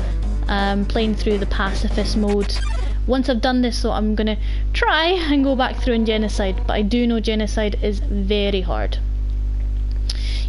um, playing through the pacifist mode. Once I've done this, though I'm gonna try and go back through in genocide, but I do know genocide is very hard.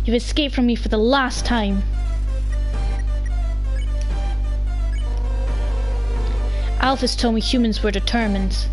You've escaped from me for the last time. Alphys told me humans were determined.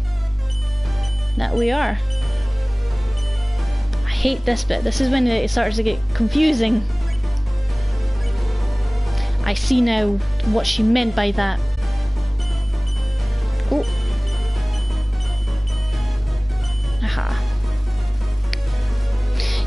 That we are. I hate this bit. This is when it starts to get confusing. I see now what she meant by that.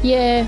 Yeah.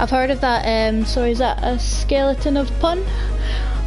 I've heard of that, um, sorry, is that a skeleton of pun?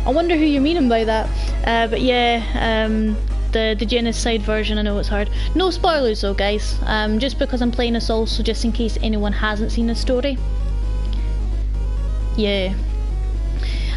I wonder who you're meaning by that. Uh, but yeah, um, the, the genocide version, I know it's hard. No spoilers though, guys. Um, just because I'm playing this also, just in case anyone hasn't seen the story. Yeah.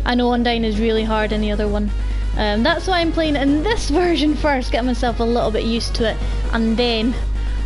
I know Undyne is really hard in the other one. Um, that's why I'm playing in this version first, get myself a little bit used to it, and then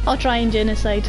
I'll try and genocide.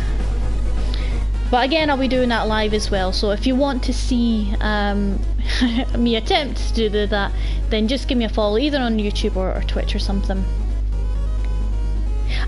But again, I'll be doing that live as well, so if you want to see um, me attempt to do that, then just give me a follow either on YouTube or, or Twitch or something.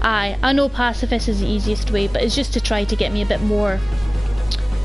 Aye, I know pacifist is the easiest way, but it's just to try to get me a bit more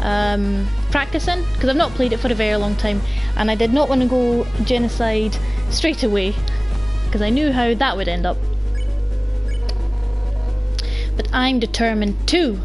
um, practicing because I've not played it for a very long time and I did not want to go genocide straight away because I knew how that would end up. But I'm determined to.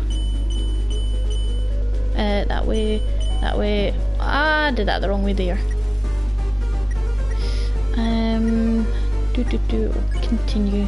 Uh, that way, that way. Ah, I did that the wrong way there. Um, do do do. Continue.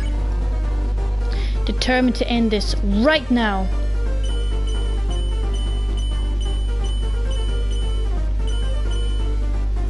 Determined to end this right now.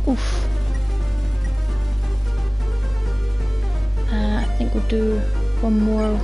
Oof. Uh, I think we'll do one more.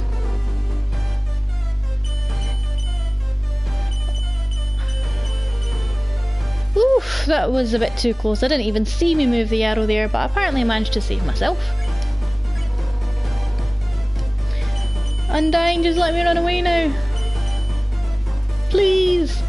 That was a bit too close. I didn't even see me move the arrow there, but apparently I managed to save myself. Undying, just let me run away now. Please.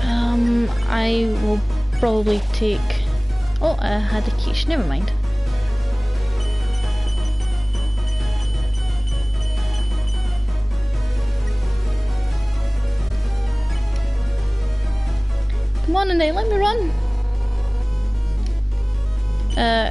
Um, I will probably take... Oh, I had a quiche, never mind. Come on, they let me run. Uh,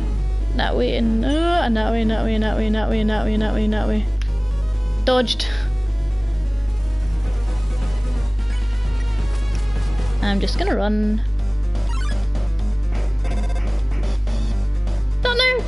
that way and uh, and that way, and that way, and that way, and that way, and that way, and that way, and that way. Dodged. I'm just gonna run. Don't know.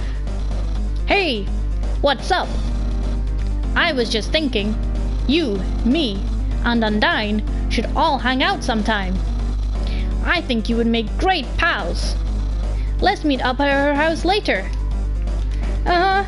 Hey, what's up? I was just thinking, you, me, and Undyne should all hang out sometime. I think you would make great pals. Let's meet up at her house later. Uh huh.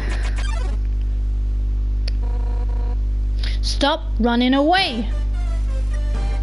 Stop running away.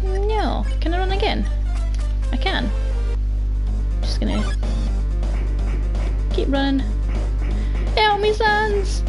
No, can I run again? I can. Just gonna keep running. Help me, sons!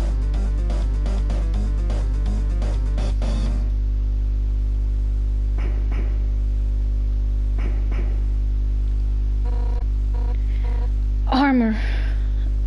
Armor.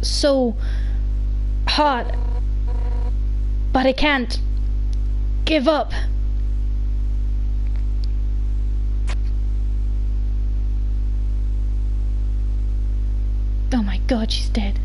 So hot. But I can't give up. Oh my god, she's dead.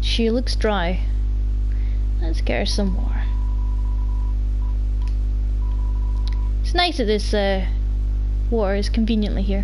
She looks dry. Let's get her some more. It's nice that this uh, water is conveniently here.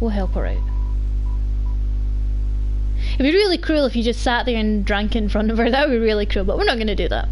We'll help her out. It'd be really cruel if you just sat there and drank in front of her. That would be really cruel, but we're not going to do that.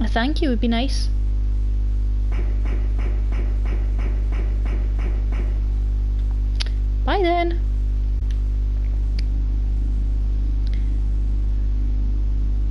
A thank you would be nice. Bye then.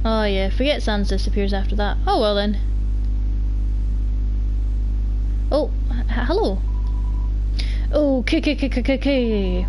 Oh yeah, forget Sans disappears after that. Oh well then. Oh, hello. Oh, okay,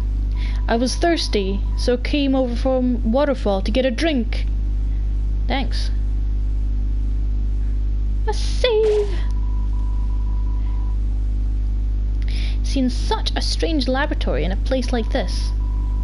I was thirsty, so came over from Waterfall to get a drink. Thanks. A save! Seen such a strange laboratory in a place like this.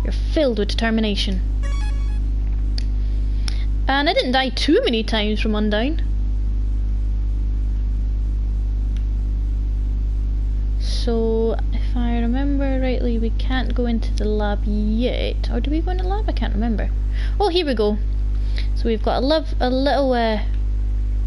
You're filled with determination. And I didn't die too many times from Undyne. So, if I remember rightly, we can't go into the lab yet. Or do we go in the lab? I can't remember. Oh, here we go. So we've got a, love, a little uh,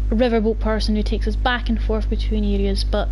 riverboat person who takes us back and forth between areas. But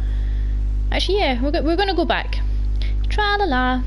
actually, yeah, we're, go we're going to go back. Tra la la.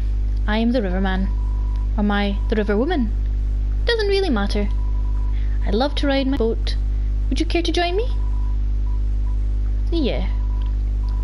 I am the riverman. Or am I the river woman? Doesn't really matter. I love to ride my boat. Would you care to join me? Yeah.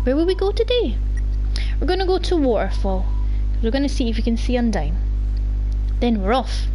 Where will we go today? We're going to go to Waterfall. We're going to see if we can see Undyne. Then we're off.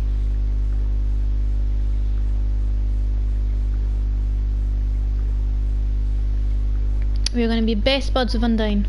We're going to be best buds of Undyne.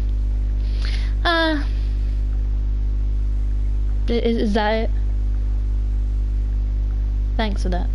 Uh, is, is that it? Thanks for that.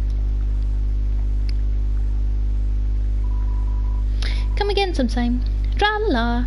Come again sometime. Tra la la.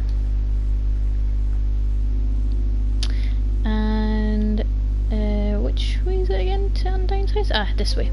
And uh, which way is it again Undyne's house? Ah, this way.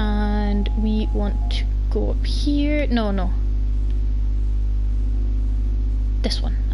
And we want to go up here. No, no. This one.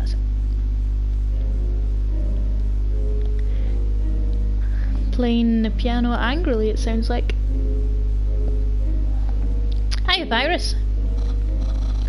Playing the piano angrily, it sounds like. Hi, Virus.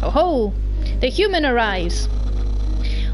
Oh ho! The human arrives.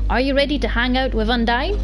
Are you ready to hang out with Undyne?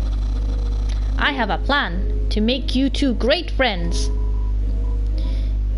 I have a plan to make you two great friends.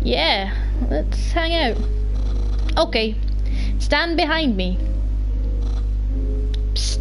Yeah, let's hang out. Okay, stand behind me. Psst.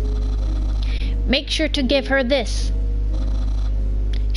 Make sure to give her this.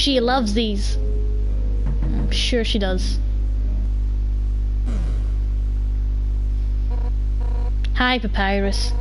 She loves these. I'm sure she does. Hi, Papyrus.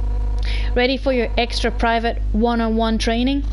Ready for your extra private one-on-one -on -one training?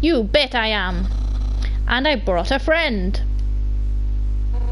You bet I am. And I brought a friend.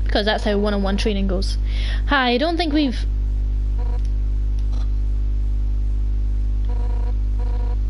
Because that's how one-on-one -on -one training goes. Hi, I don't think we've...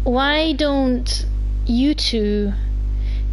Why don't you two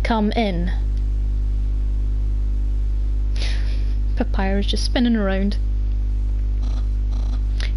come in? Papyrus just spinning around.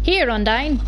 Here, Undyne.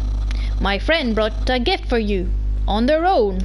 My friend brought a gift for you. On their own.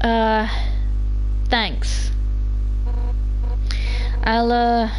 Uh, thanks. I'll, uh,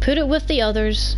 put it with the others.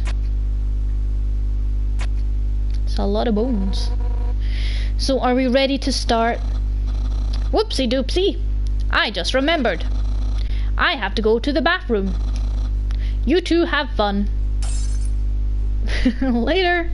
It's a lot of bones. So are we ready to start? Whoopsie doopsie. I just remembered. I have to go to the bathroom. You two have fun. Later.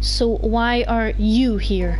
So why are you here?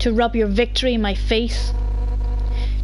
To rub your victory in my face?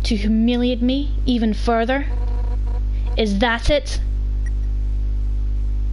To humiliate me even further? Is that it?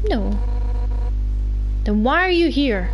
No. Then why are you here?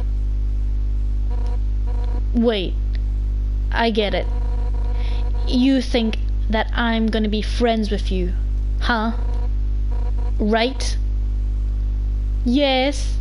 Wait. I get it. You think that I'm gonna be friends with you, huh? Right? Yes.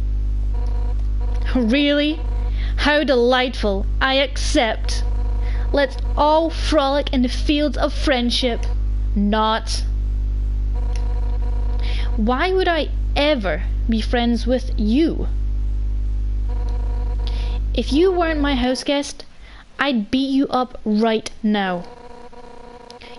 Really? How delightful. I accept. Let's all frolic in the fields of friendship. Not. Why would I ever be friends with you? If you weren't my house guest, I'd beat you up right now.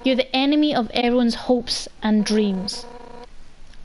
You're the enemy of everyone's hopes and dreams.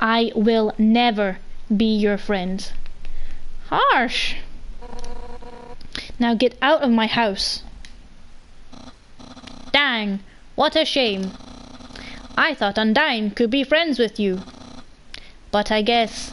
I will never be your friend. Harsh. Now get out of my house. Dang, what a shame. I thought Undyne could be friends with you. But I guess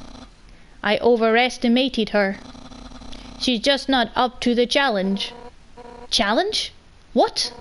I overestimated her. She's just not up to the challenge. Challenge? What?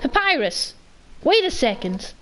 Papyrus! Wait a second.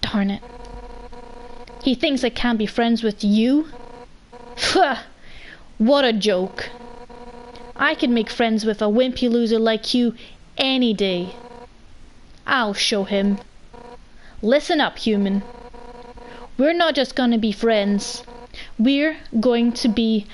Darn it. He thinks I can't be friends with you? what a joke. I could make friends with a wimpy loser like you any day. I'll show him. Listen up, human. We're not just to be friends. We're going to be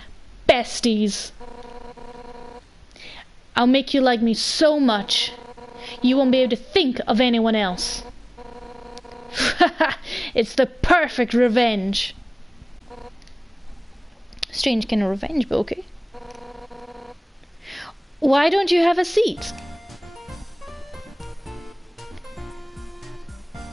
besties. I'll make you like me so much you won't be able to think of anyone else. it's the perfect revenge. Strange kind of revenge, but okay. Why don't you have a seat?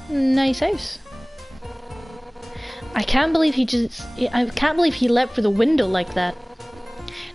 Nice house. I can't believe he just. I can't believe he leapt for the window like that.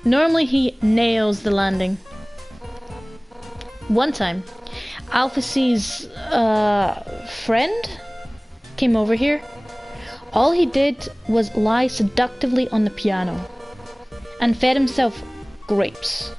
Normally he nails the landing. One time, Alphys's uh, friend came over here. All he did was lie seductively on the piano and fed himself grapes.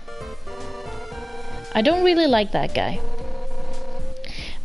I don't really like that guy,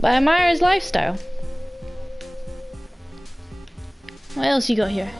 but I admire his lifestyle. What else you got here?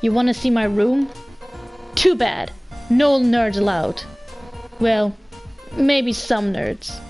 You want to see my room? Too bad. No nerds allowed. Well, maybe some nerds.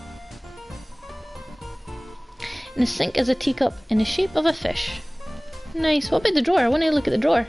In the sink is a teacup in the shape of a fish. Nice. What about the drawer? I want to look at the drawer.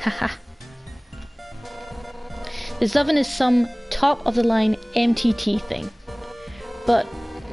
Haha. this oven is some top of the line MTT thing. But,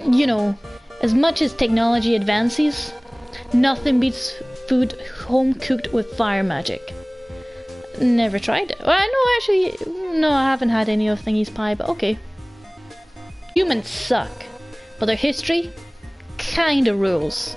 you know, as much as technology advances, nothing beats food home cooked with fire magic. Never tried it. Well, no, actually, no, I haven't had any of Thingy's pie, but okay. Humans suck, but their history kinda rules.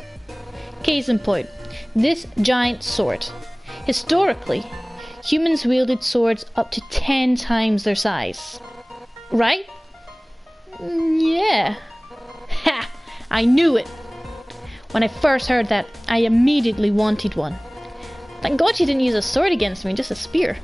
Case in point, this giant sword. Historically, humans wielded swords up to 10 times their size. Right? Mm, yeah. Ha! I knew it! When I first heard that, I immediately wanted one. Thank God she didn't use a sword against me, just a spear.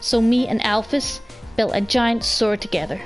So me and Alphys built a giant sword together.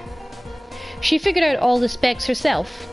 She figured out all the specs herself.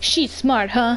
She's smart, huh?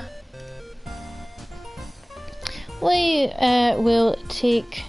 We uh, will take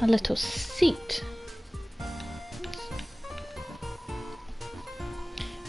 a little seat.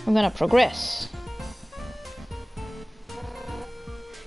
I'm gonna progress.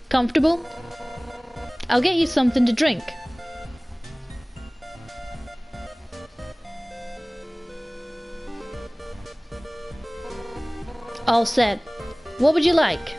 Comfortable? I'll get you something to drink. All set. What would you like?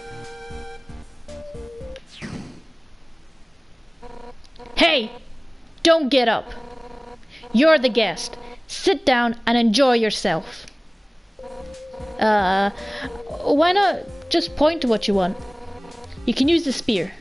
Hey! Don't get up. You're the guest. Sit down and enjoy yourself. Uh, why not just point to what you want? You can use the spear.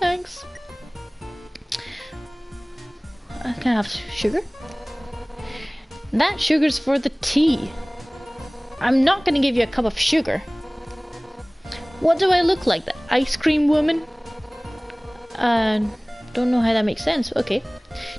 Thanks. Uh, can I have sugar? That sugar's for the tea. I'm not gonna give you a cup of sugar. What do I look like? The ice cream woman? Uh, don't know how that makes sense. Okay.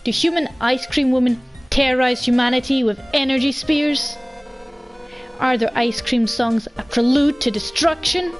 Do human ice cream women terrorize humanity with energy spears? Are their ice cream songs a prelude to destruction?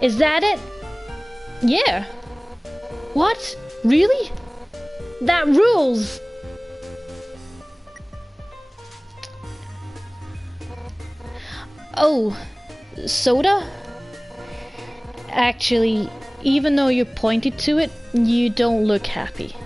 Is that it? Yeah. What? Really? That rules! Oh, soda? Actually, even though you pointed to it, you don't look happy.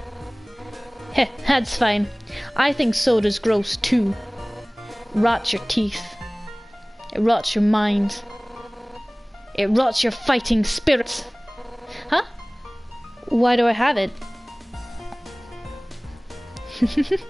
Heh, that's fine. I think soda's gross too. Rots your teeth. It rots your mind. It rots your fighting spirits. Huh? Why do I have it?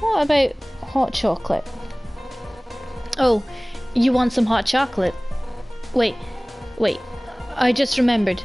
what about hot chocolate? Oh, you want some hot chocolate? Wait, wait. I just remembered.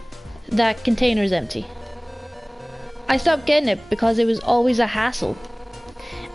That container's empty. I stopped getting it because it was always a hassle.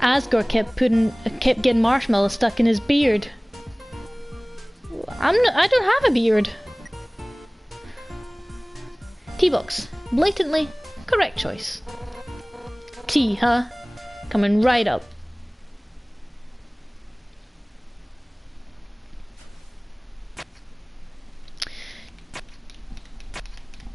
Asgore kept putting, kept getting marshmallows stuck in his beard. I'm n I don't have a beard. T-Box. Blatantly correct choice. T, huh? Coming right up.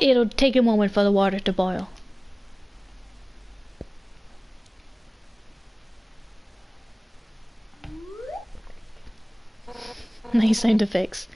It'll take a moment for the water to boil. Nice sound effects.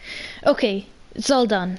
Okay, it's all done.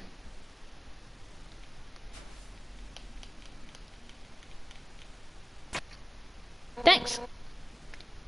Thanks.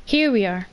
Here we are.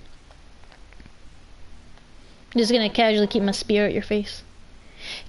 I'm just gonna casually keep my spear at your face.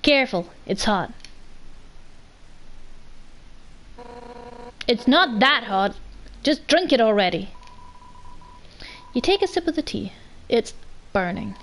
Careful, it's hot. It's not that hot. Just drink it already. You take a sip of the tea. It's burning.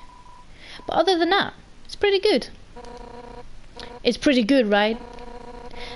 But other than that, it's pretty good. It's pretty good, right?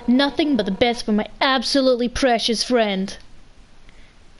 Nothing but the best for my absolutely precious friend.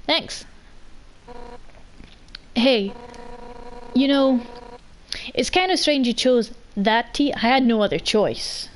Thanks. Hey, you know, it's kind of strange you chose that tea. I had no other choice.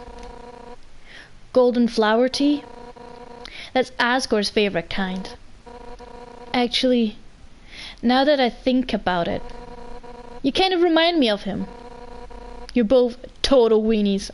Golden flower tea? That's Asgore's favorite kind. Actually, now that I think about it, you kind of remind me of him. You're both total weenies.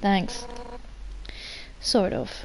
Thanks. Sort of.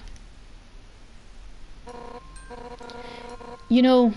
You know,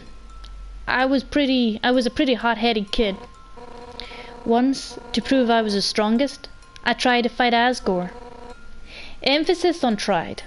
I was pretty I was a pretty hot-headed kid. Once, to prove I was the strongest, I tried to fight Asgore. Emphasis on tried.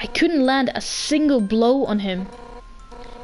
I couldn't land a single blow on him.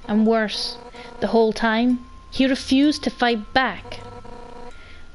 And worse, the whole time, he refused to fight back.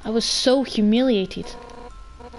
I was so humiliated.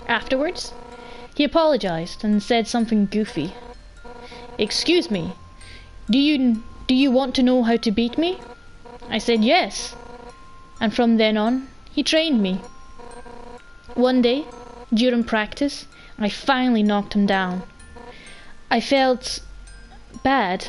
Afterwards, he apologized and said something goofy. Excuse me, do you do you want to know how to beat me? I said yes. And from then on, he trained me. One day, during practice, I finally knocked him down. I felt bad,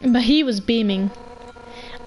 but he was beaming.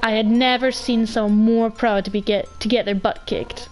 I had never seen someone more proud to be get to get their butt kicked.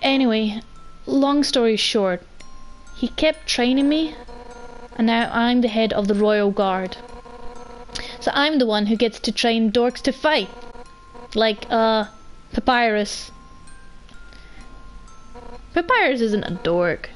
Anyway, long story short, he kept training me, and now I'm the head of the Royal Guard. So I'm the one who gets to train dorks to fight. Like, uh, Papyrus. Papyrus isn't a dork.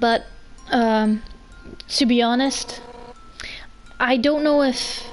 But, um, to be honest, I don't know if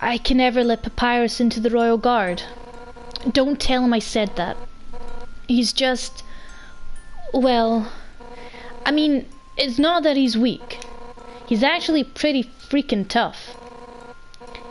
I can ever let Papyrus into the Royal Guard. Don't tell him I said that. He's just. Well. I mean, it's not that he's weak. He's actually pretty freaking tough.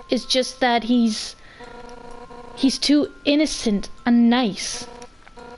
It's just that he's. He's too innocent and nice.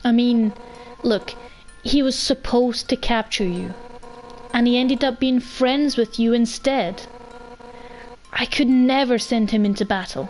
I mean, look, he was supposed to capture you. And he ended up being friends with you instead. I could never send him into battle.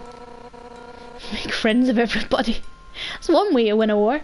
Make friends of everybody. That's one way to win a war.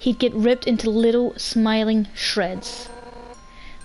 He'd get ripped into little smiling shreds.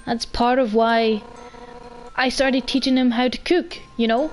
That's part of why I started teaching him how to cook, you know?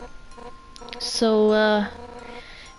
So, uh,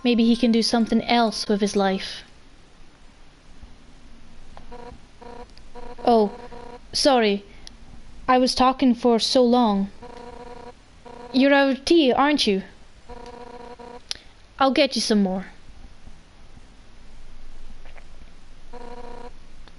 maybe he can do something else with his life. Oh, sorry. I was talking for so long. You're out of tea, aren't you? I'll get you some more.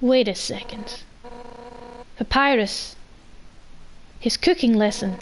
Wait a second. Papyrus. His cooking lesson.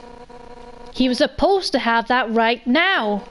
He was supposed to have that right now.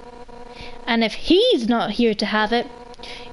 And if he's not here to have it,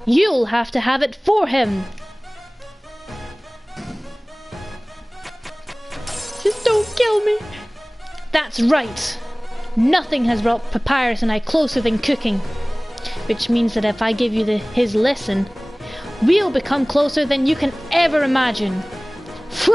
you'll have to have it for him. Just don't kill me. That's right. Nothing has brought Papyrus and I closer than cooking. Which means that if I give you the, his lesson, we'll become closer than you can ever imagine.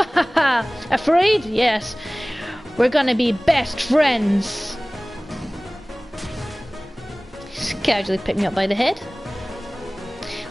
Afraid? Yes. We're gonna be best friends. Just casually pick me up by the head.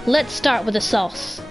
Let's start with the sauce.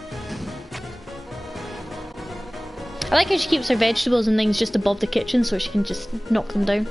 I like how she keeps her vegetables and things just above the kitchen so she can just knock them down.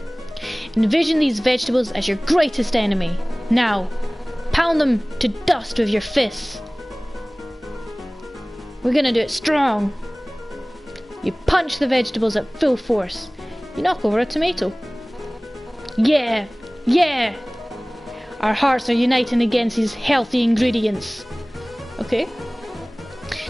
Envision these vegetables as your greatest enemy. Now, pound them to dust with your fists. We're gonna do it strong. You punch the vegetables at full force. You knock over a tomato. Yeah, yeah. Our hearts are uniting against these healthy ingredients. Okay.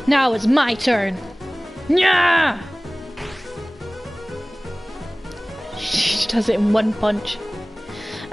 Now it's my turn. Yeah! She does it in one punch.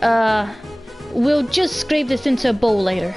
Uh, we'll just scrape this into a bowl later.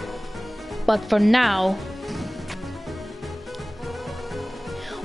But for now,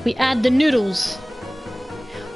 we add the noodles.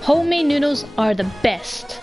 Homemade noodles are the best.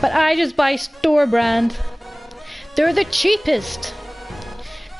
But I just buy store brand. They're the cheapest.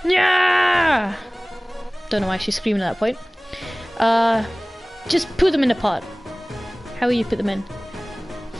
Yeah! Don't know why she's screaming at that point. Uh, just put them in the pot. How will you put them in?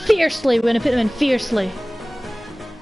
Fiercely, we're gonna put them in fiercely.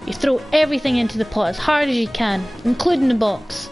You throw everything into the pot as hard as you can, including the box.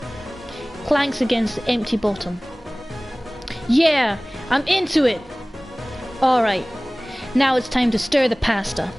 Clanks against the empty bottom. Yeah, I'm into it! Alright, now it's time to stir the pasta.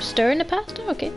Stir in the pasta? Okay.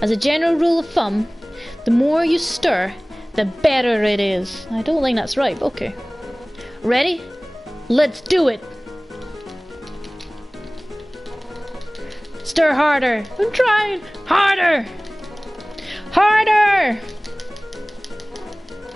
As a general rule of thumb, the more you stir, the better it is. I don't think that's right, but okay. Ready? Let's do it! Stir harder! I'm trying! Harder! Harder!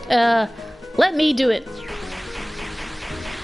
Uh, let me do it.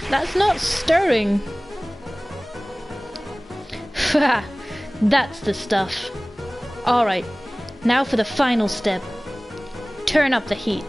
That's not stirring. That's the stuff. Alright, now for the final step. Turn up the heat.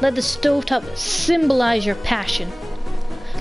Let the stovetop symbolize your passion.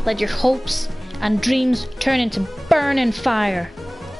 Let your hopes and dreams turn into burning fire.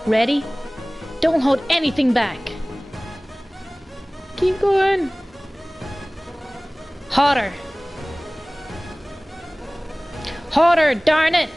Ready? Don't hold anything back. Keep going. Hotter. Hotter, darn it!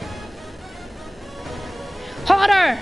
Hotter!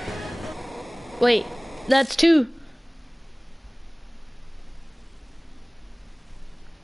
Wait, that's two.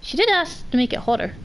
She did ask to make it hotter.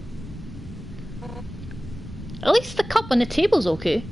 At least the cup on the table's okay.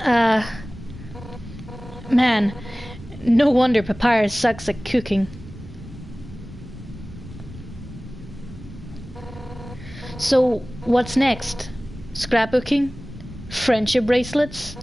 Uh, man, no wonder Papyrus sucks at cooking. So, what's next? Scrapbooking? Friendship bracelets?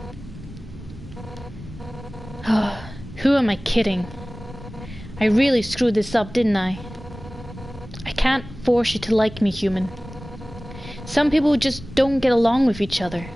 Oh, who am I kidding? I really screwed this up, didn't I? I can't force you to like me, human. Some people just don't get along with each other.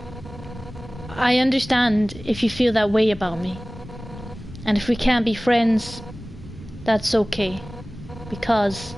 I understand if you feel that way about me. And if we can't be friends, that's okay. Because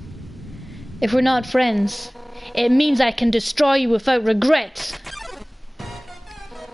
if we're not friends, it means I can destroy you without regret.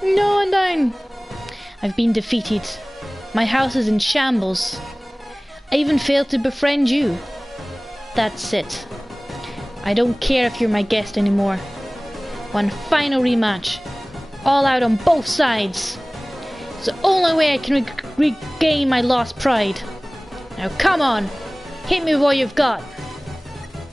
No, Undyne. I've been defeated. My house is in shambles. I even failed to befriend you. That's it. I don't care if you're my guest anymore. One final rematch. All out on both sides. It's the only way I can re regain my lost pride. Now come on. Hit me with what you've got.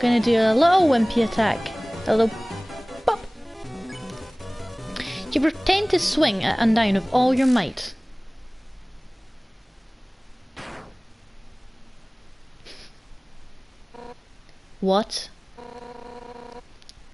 Gonna do a little wimpy attack. A little pop. You pretend to swing at Undyne with all your might. What?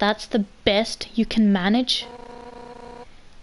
That's the best you can manage?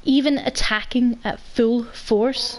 Even attacking at full force?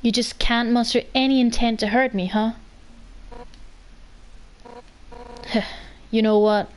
You just can't muster any intent to hurt me, huh? you know what?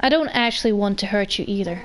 I don't actually want to hurt you either.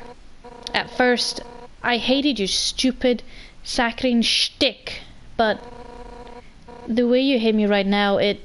At first, I hated your stupid, saccharine shtick, but the way you hit me right now, it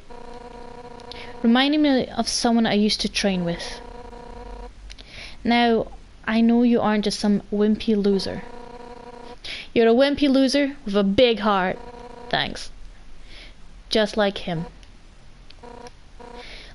reminded me of someone I used to train with. Now, I know you aren't just some wimpy loser. You're a wimpy loser with a big heart. Thanks. Just like him.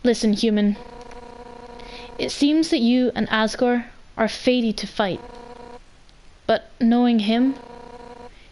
Listen, human. It seems that you and Asgore are fated to fight. But knowing him,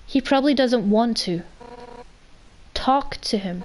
he probably doesn't want to. Talk to him.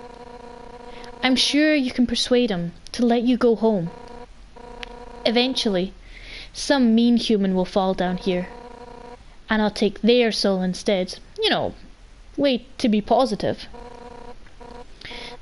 I'm sure you can persuade him to let you go home. Eventually, some mean human will fall down here, and I'll take their soul instead. You know, way to be positive.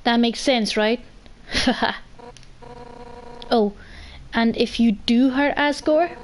That makes sense, right? oh, and if you do hurt Asgore,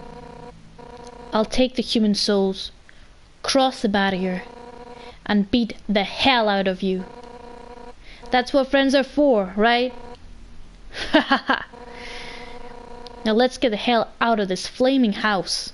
I'll take the human souls, cross the barrier, and beat the hell out of you. That's what friends are for, right? Now let's get the hell out of this flaming house.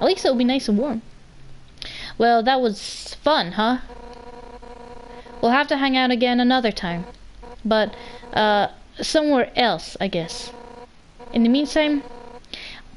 At least it'll be nice and warm. Well, that was fun, huh? We'll have to hang out again another time. But, uh, somewhere else, I guess. In the meantime,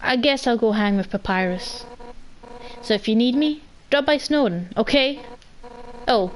I guess I'll go hang with Papyrus. So if you need me, drop by Snowdin, okay? Oh,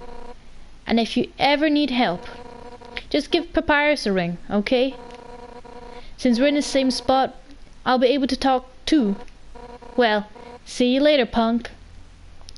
and if you ever need help, just give Papyrus a ring, okay? Since we're in the same spot, I'll be able to talk too. Well, see you later, punk.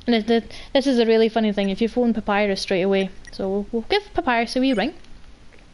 And this is a really funny thing. If you phone Papyrus straight away, so we'll, give Papyrus a wee ring.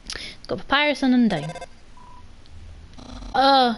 It's got Papyrus and Undyne. Uh,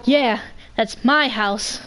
yeah, that's my house.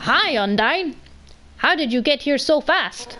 Hi, Undyne. How did you get here so fast?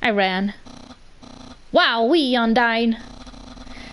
I ran. Wow, we Undyne.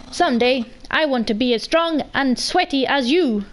Someday, I want to be as strong and sweaty as you.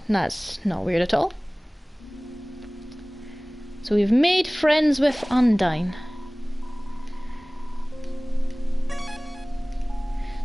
That's not weird at all. So we've made friends with Undyne.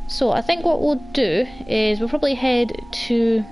So I think what we'll do is we'll probably head to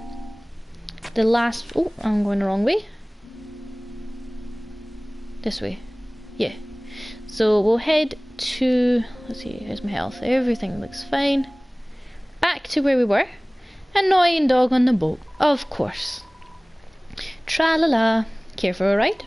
the last... Oh, I'm going the wrong way. This way. Yeah. So we'll head to, let's see, here's my health. Everything looks fine. Back to where we were. Annoying dog on the boat, of course. Tra la la. Care for a ride?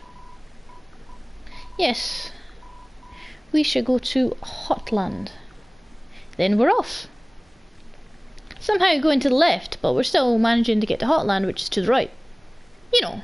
Yes. We should go to Hotland. Then we're off. Somehow going to the left, but we're still managing to get to Hotland, which is to the right. You know.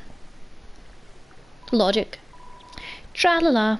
Logic. Tra la la.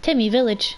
Temmie Village.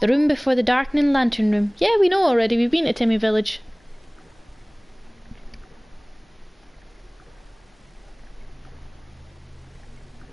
The room before the darkening lantern room. Yeah, we know already. We've been to Temmie Village.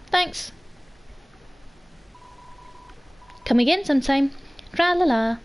Thanks. Come again sometime. Tra la la.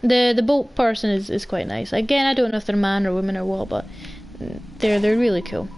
The the boat person is, is quite nice. Again, I don't know if they're man or woman or what, but they're they're really cool.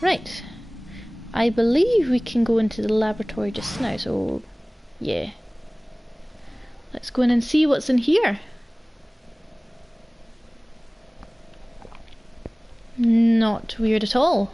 Right. I believe we can go into the laboratory just now, so yeah. Let's go in and see what's in here. Not weird at all.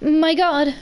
My god.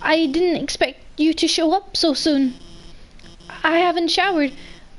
I didn't expect you to show up so soon. I haven't showered.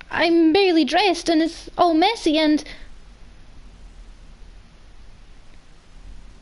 I'm barely dressed and it's all messy and...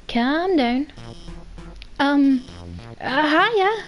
Calm down. Um, uh, hiya.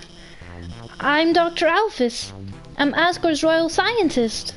I'm Dr. Alphys. I'm Asgore's royal scientist.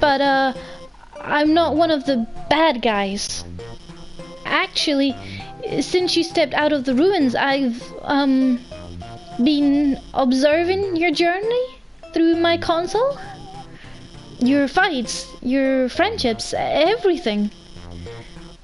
But, uh, I'm not one of the bad guys. Actually, since you stepped out of the ruins, I've, um, been observing your journey through my console. Your fights, your friendships, everything.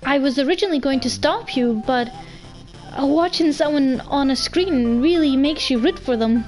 I was originally going to stop you, but uh, watching someone on a screen really makes you root for them.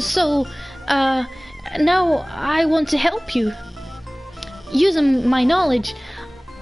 So, uh, now I want to help you. Using my knowledge,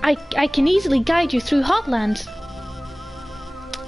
I, I can easily guide you through Hotland.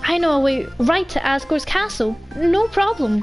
I know a way right to Asgore's castle. No problem.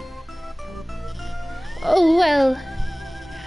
Oh, well...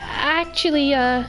Actually, uh...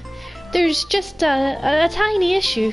There's just a, a, a tiny issue.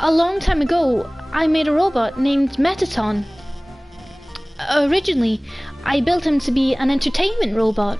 A long time ago, I made a robot named Mettaton. Originally, I built him to be an entertainment robot.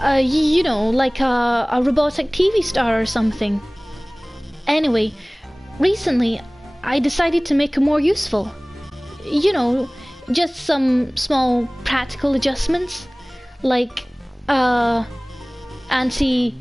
Uh, you know, like a, a robotic TV star or something. Anyway, recently I decided to make him more useful. You know, just some small practical adjustments, like uh, anti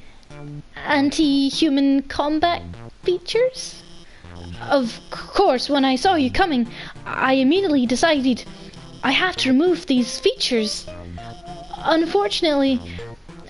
anti-human combat features. Of course, when I saw you coming, I immediately decided I have to remove these features. Unfortunately,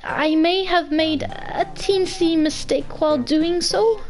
I may have made a teensy mistake while doing so.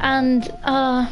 And, uh,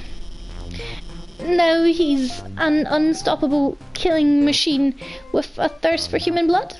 now he's an unstoppable killing machine with a thirst for human blood?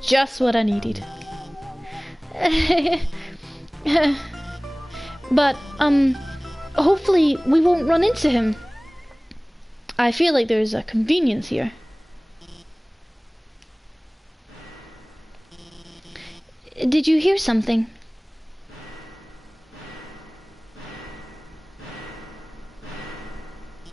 Just what I needed. but, um, hopefully we won't run into him. I feel like there's a convenience here. Did you hear something?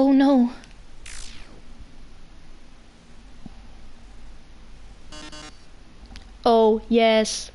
Oh no. Oh, yes.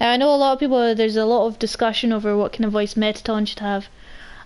Now I know a lot of people, there's a lot of discussion over what kind of voice Mettaton should have.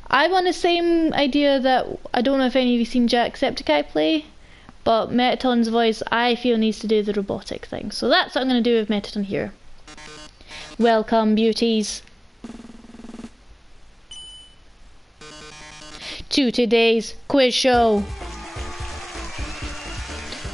I'm on the same idea that, I don't know if any of you seen Jacksepticeye play, but Mettaton's voice I feel needs to do the robotic thing. So that's what I'm going to do with Mettaton here. Welcome beauties. To today's quiz show.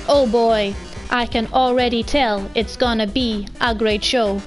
Oh boy, I can already tell it's gonna be a great show.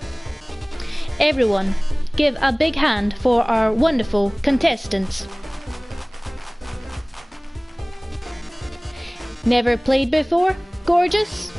Everyone, give a big hand for our wonderful contestants. Never played before? Gorgeous?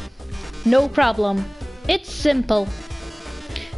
No problem. It's simple.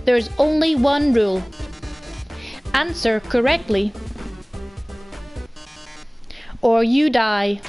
There's only one rule. Answer correctly or you die.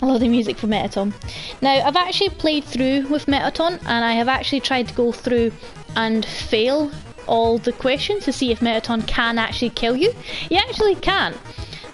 I love the music for Mettaton. Now, I've actually played through with Mettaton and I have actually tried to go through and fail all the questions to see if Mettaton can actually kill you. He actually can.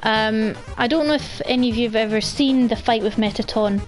Um, I don't know if any of you have ever seen the fight with Mettaton.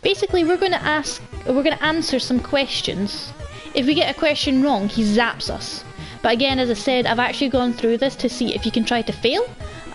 Basically, we're going to ask, we're going to answer some questions. If we get a question wrong, he zaps us. But again, as I said, I've actually gone through this to see if you can try to fail.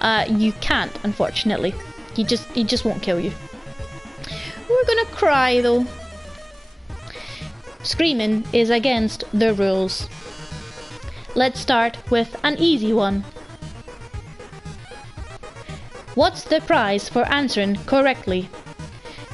Uh, you can't, unfortunately. He just, he just won't kill you. We're gonna cry though. Screaming is against the rules. Let's start with an easy one. What's the prize for answering correctly?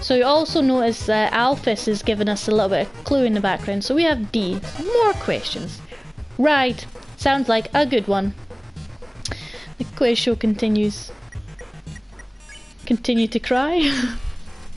So you also notice uh, Alphys is giving us a little bit of clue in the background. So we have D. More questions. Right. Sounds like a good one. The quiz show continues. Continue to cry?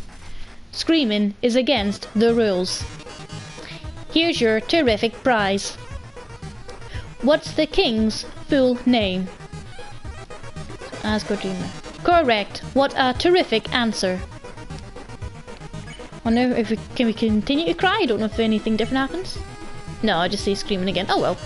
Screaming is against the rules. Here's your terrific prize. What's the king's full name? Asgardina. Correct. What a terrific answer. Oh, I wonder if we can we continue to cry? I don't know if anything different happens. No, I just see screaming again. Oh well.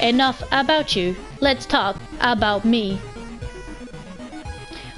Enough about you. Let's talk about me.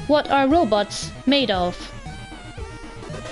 What are robots made of?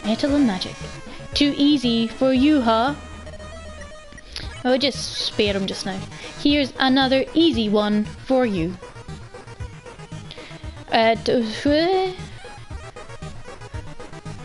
Metal and magic. Too easy for you, huh? I would just spare him just now. Here's another easy one for you. Uh,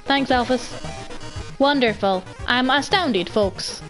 Thanks, Alphys. Wonderful. I'm astounded, folks.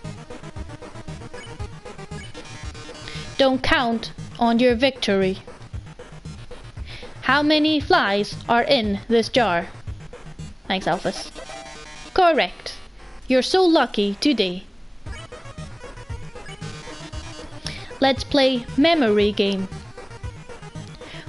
Don't count on your victory. How many flies are in this jar? Thanks, Alphys. Correct. You're so lucky today. Let's play memory game.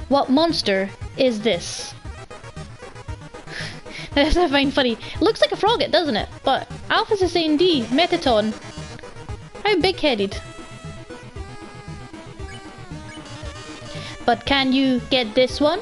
What monster is this? That's I funny. It looks like a frog, it doesn't it? But Alphys is saying D, Mettaton. How big-headed. But can you get this one?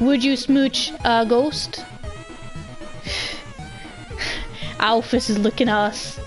Would you smooch a ghost? Alphys is looking at us.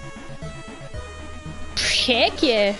Heck yeah.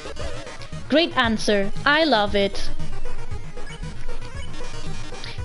Great answer. I love it.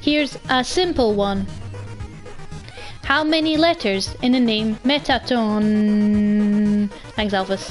Here's a simple one. How many letters in the name Mettaton? Thanks, Alphys.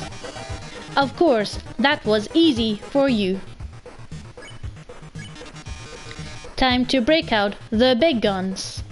Of course, that was easy for you. Time to break out the big guns.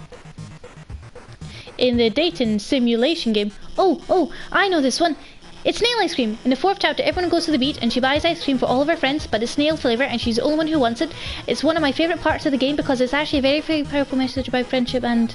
In the dating simulation game, oh, oh, I know this one. It's snail ice cream. In the fourth chapter, everyone goes to the beach and she buys ice cream for all of her friends, but it's snail flavor and she's the only one who wants it. It's one of my favorite parts of the game because it's actually a very, very powerful message about friendship and...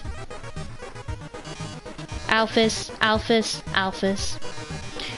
Alphys, Alphys, Alphys.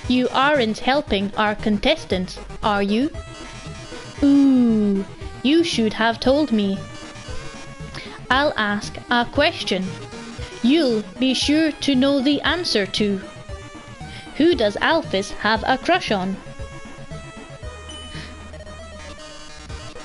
You aren't helping our contestants, are you? Ooh, you should have told me. I'll ask a question. You'll be sure to know the answer to. Who does Alphys have a crush on?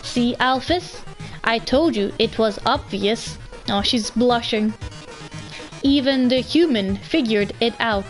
See, Alphys? I told you it was obvious. Oh, she's blushing. Even the human figured it out.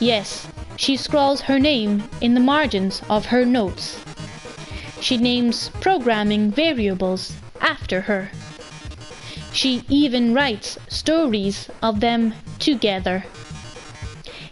Yes, she scrawls her name in the margins of her notes. She names programming variables after her. She even writes stories of them together,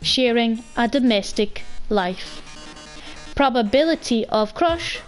sharing a domestic life. Probability of crush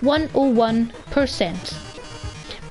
101%.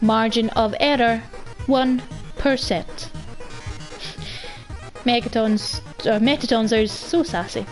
Margin of error 1%. Megatons, or Mettatons are so sassy.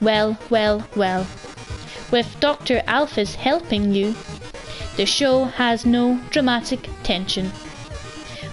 Well, well, well. With Dr. Alphys helping you, the show has no dramatic tension.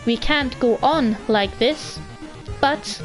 We can't go on like this, but,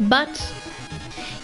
but,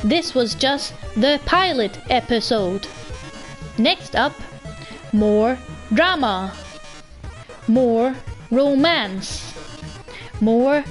this was just the pilot episode. Next up, more drama, more romance, more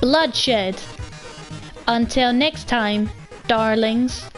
bloodshed. Until next time, darlings.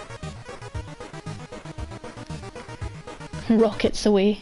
Rockets away.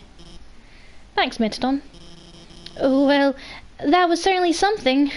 Thanks, Mettaton. Oh, well, that was certainly something.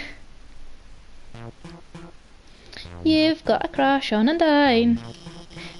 You've got a crush on Undyne.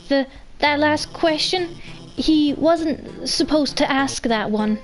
The that last question, he wasn't supposed to ask that one.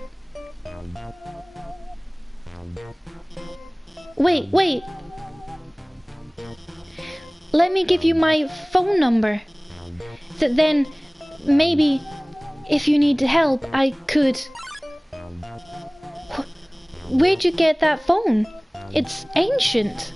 Wait, wait. Let me give you my phone number. Th then, maybe, if you need help, I could... Where'd you get that phone? It's ancient.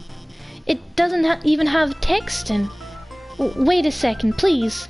It doesn't ha even have texting. Wait a second, please.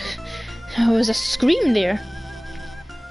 There was a scream there.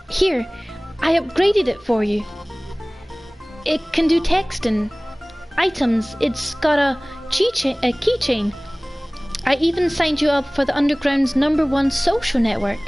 Here, I upgraded it for you. It can do texting, items. It's got a keychain. I even signed you up for the Underground's number one social network.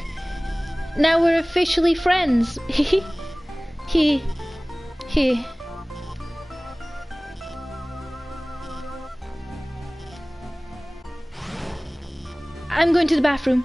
Now we're officially friends. he, he, he. I'm going to the bathroom.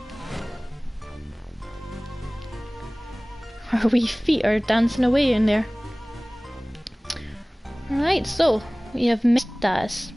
Our wee feet are dancing away in there. Alright, so we have missed us.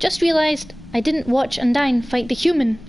Just realised I didn't watch Undyne fight the human.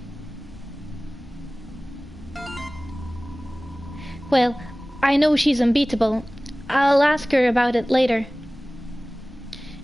Well, I know she's unbeatable. I'll ask her about it later.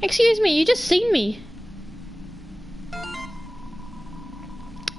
Excuse me, you just seen me.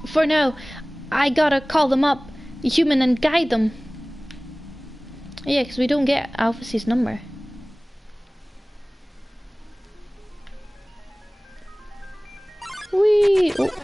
For now, I gotta call them up, human, and guide them. Yeah, because we don't get Alphys's number. Wee! Oh.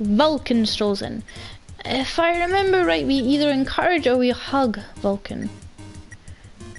Vulkin strolls in. If I remember right, we either encourage or we hug Vulkin.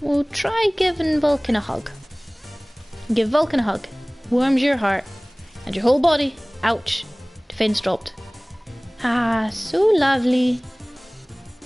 We'll try giving Vulkin a hug. Give Vulkin a hug. Warms your heart. And your whole body. Ouch. Defense dropped. Ah, so lovely.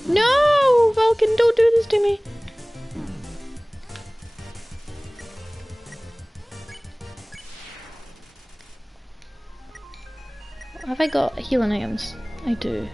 No! Vulkin, don't do this to me! Have I got healing items? I do.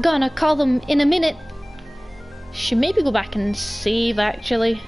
Gonna call them in a minute. Should maybe go back and save actually.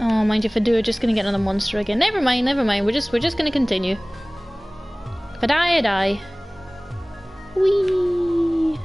Oh, mind you, if I do, we're just gonna get another monster again. Never mind, never mind. We're just we're just gonna continue. If I die, I die. Whee!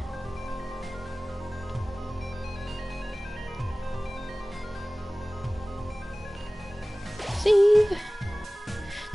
Save.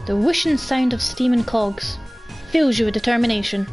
The whooshing sound of steaming cogs fills you with determination.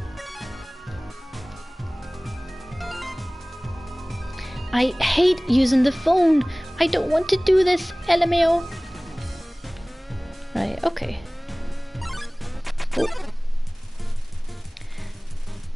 I hate using the phone. I don't want to do this, LMAO. Right, okay. Oh.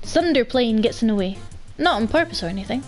Tsunderplane gets in the way. Not on purpose or anything.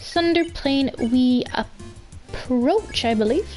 Tsunderplane we approach, I believe.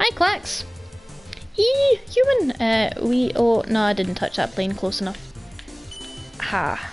Hi, Clax. Eee, human. Uh, we. Oh no, I didn't touch that plane close enough. Ha.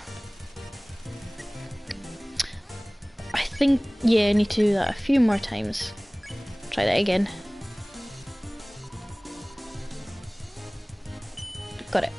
I think yeah, I need to do that a few more times. Try that again. Got it.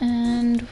And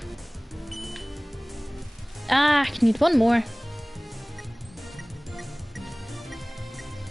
ah, I need one more.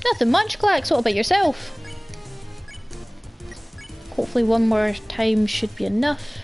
Nothing much, Clax. What about yourself? Hopefully one more time should be enough.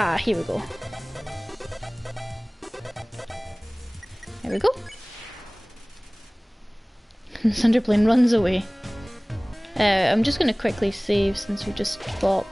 Aha, here we go. There we go. Tsunderplane runs away. Uh, I'm just going to quickly save since we just fought.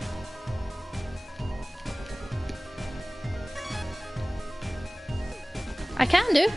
I can do.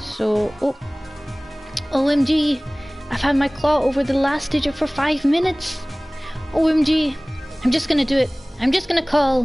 So, oh, OMG, I've had my claw over the last digit for five minutes. OMG, I'm just gonna do it. I'm just gonna call.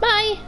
Bye.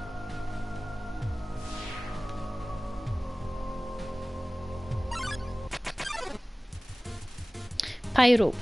Pyrope.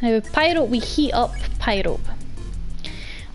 Now, Pyrope, we heat up Pyrope.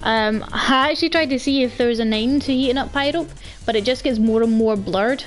Um, I actually tried to see if there's a 9 to heating up Pyrope, but it just gets more and more blurred.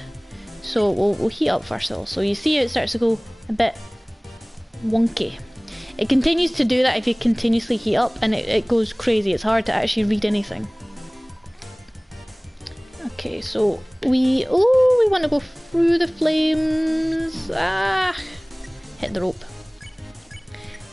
So we'll, we'll heat up first of all. So you see it starts to go a bit wonky. It continues to do that if you continuously heat up and it, it goes crazy. It's hard to actually read anything. Okay, so we... Oh, we want to go through the flames. Ah! Hit the rope.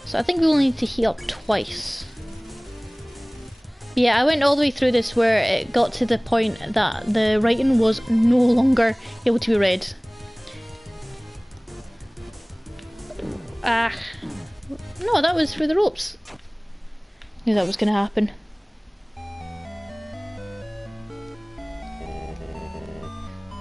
So I think we will need to heat up twice. Yeah, I went all the way through this where it got to the point that the writing was no longer able to be read. Ah. No, that was through the ropes. Knew that was going to happen.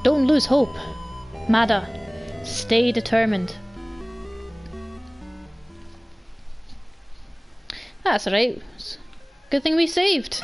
Don't lose hope. Mada. Stay determined. That's alright. Good thing we saved.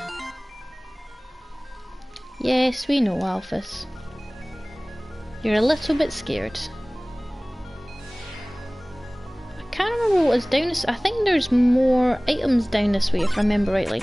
Yes, we know, Alphys. You're a little bit scared. I can't remember what was down this. I think there's more items down this way, if I remember rightly.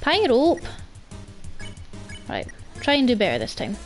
Pyrope. Right, try and do better this time.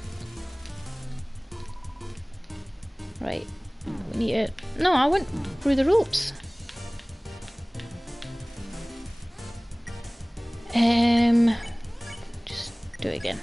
Right, we need it. No, I went through the ropes. Um, just do it again.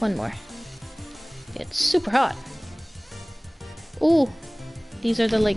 One more. It's super hot. Oh, these are the like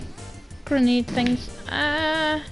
grenade things. Ah.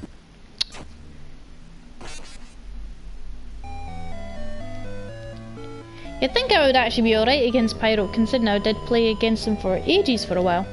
You'd think I would actually be alright against Pyro, considering I did play against him for ages for a while.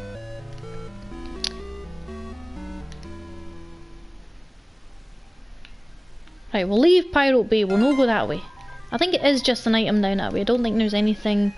Right, we'll leave Pyrope Bay, we'll not go that way. I think it is just an item down that way. I don't think there's anything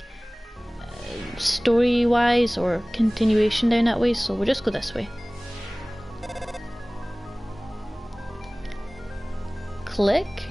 uh, story-wise or continuation down that way, so we'll just go this way. Click.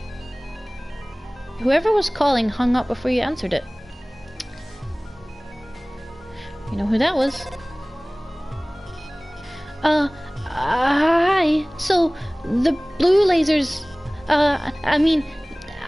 Whoever was calling hung up before you answered it. You know who that was? Uh hi. So, the blue lasers uh, I mean,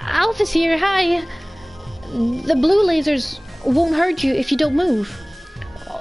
Alphys here, hi. The blue lasers won't hurt you if you don't move.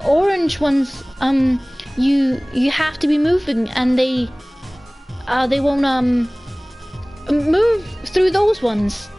Orange ones, um, you you have to be moving, and they, uh, they won't um move through those ones.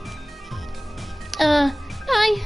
Uh, hi.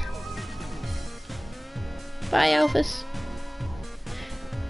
Bye, Alphys.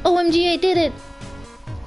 OMG, I did it!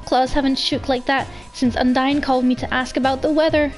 Claws haven't shook like that since Undyne called me to ask about the weather.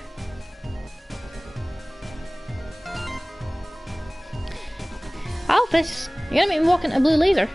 office. You're gonna make me walk into blue laser.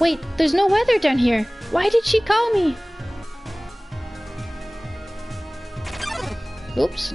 Wait, there's no weather down here. Why did she call me? Oops.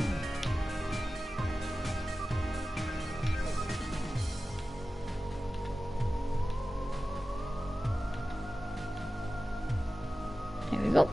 There we go.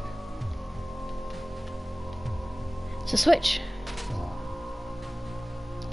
It's a switch.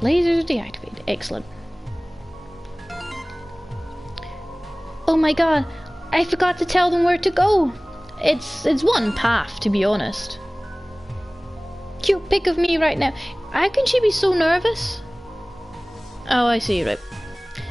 Lasers deactivated. Excellent. Oh my god, I forgot to tell them where to go. It's it's one path, to be honest. Cute pic of me right now. How can she be so nervous? Oh, I see, right.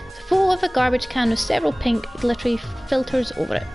It's full of a garbage can with several pink glittery filters over it.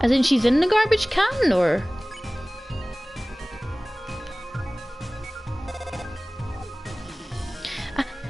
As in she's in the garbage can, or...?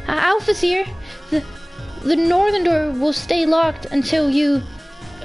Alphys here. The, the northern door will stay locked until you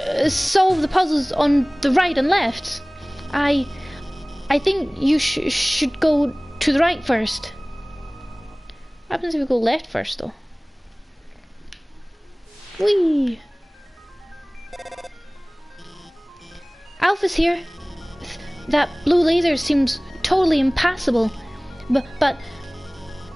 uh, solve the puzzles on the right and left. I... I think you sh should go to the right first. What happens if we go left first, though? Whee! Alphys here. That blue laser seems totally impassable. But, but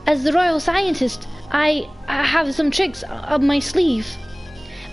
as the royal scientist, I, I have some tricks up my sleeve.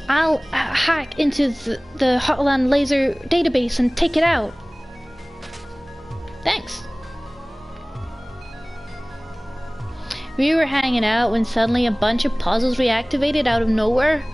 I'll uh, hack into the, the Hotland laser database and take it out. Thanks. We were hanging out when suddenly a bunch of puzzles reactivated out of nowhere.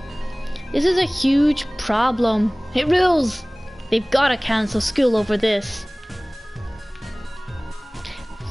This is a huge problem. It rules. They've gotta cancel school over this.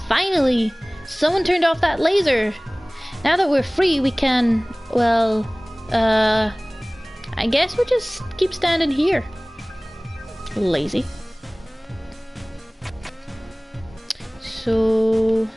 Finally, someone turned off that laser. Now that we're free, we can, well, uh, I guess we'll just keep standing here. Lazy. So,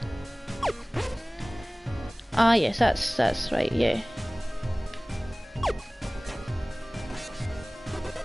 ah yes, that's that's right. Yeah.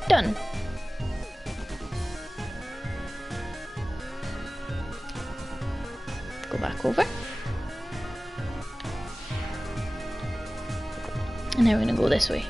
Done. Go back over. And now we're gonna go this way.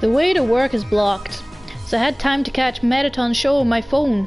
The way to work is blocked, so I had time to catch Mettaton's show on my phone.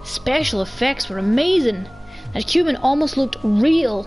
The special effects were amazing. That human almost looked real.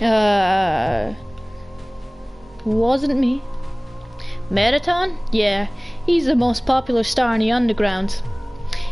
Uh, wasn't me. Mettaton? Yeah, he's the most popular star in the underground.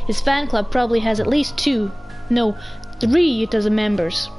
His fan club probably has at least two, no, three dozen members.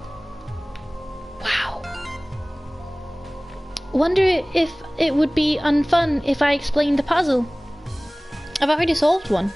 Wow. Wonder if it would be unfun if I explained the puzzle. I've already solved one.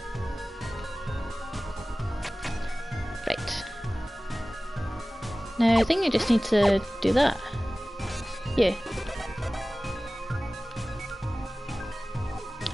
Right. Now I think I just need to do that. Yeah.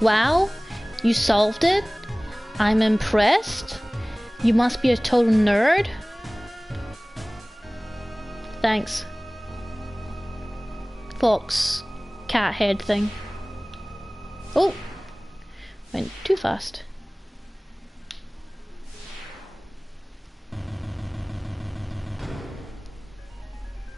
Wow, you solved it? I'm impressed. You must be a total nerd. Thanks. Fox. Cat head thing. Oh! Went too fast.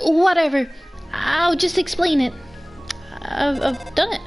Whatever. I'll just explain it. I've, I've done it.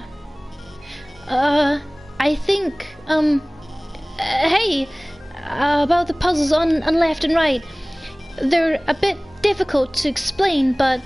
Uh, I think, um, uh, hey, uh, about the puzzles on, on left and right. They're a bit difficult to explain, but,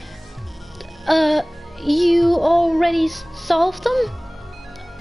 uh, you already solved them?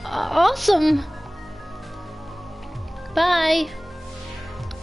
Awesome! Bye!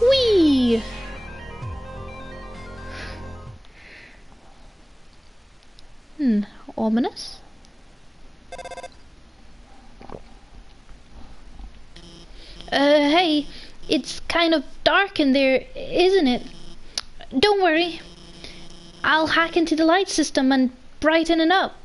Whee! Hmm, ominous? Uh, hey, it's kind of dark in there, isn't it? Don't worry. I'll hack into the light system and brighten it up.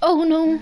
Oh no.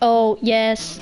Oh, yes.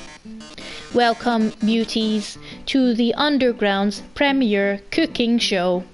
Welcome, beauties, to the Underground's premiere cooking show.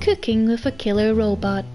Cooking with a killer robot.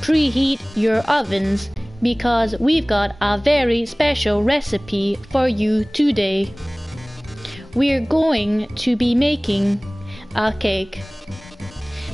Preheat your ovens because we've got a very special recipe for you today. We're going to be making a cake.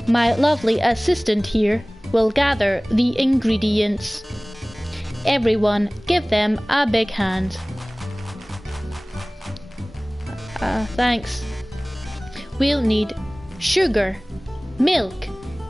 My lovely assistant here will gather the ingredients. Everyone give them a big hand. Uh, thanks. We'll need sugar, milk,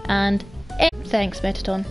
and egg. Thanks, Mettaton.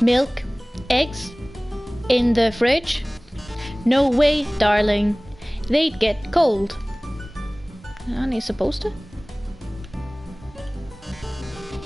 Milk, eggs, in the fridge? No way, darling. They'd get cold. Aren't you supposed to?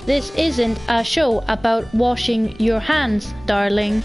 This isn't a show about washing your hands, darling.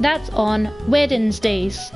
That's on Wednesdays.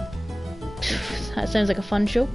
that sounds like a fun show.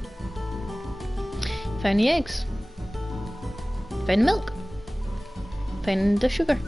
Found the eggs. Found the milk. Found the sugar.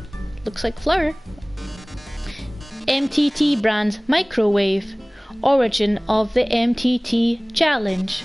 Looks like flour. MTT brand microwave. Origin of the MTT challenge.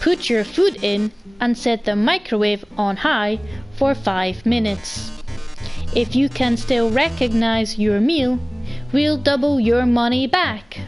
Put your food in and set the microwave on high for 5 minutes. If you can still recognize your meal, we'll double your money back.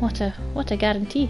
What a what a guarantee.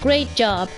Great job.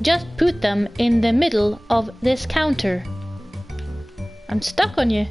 Just put them in the middle of this counter. I'm stuck on you.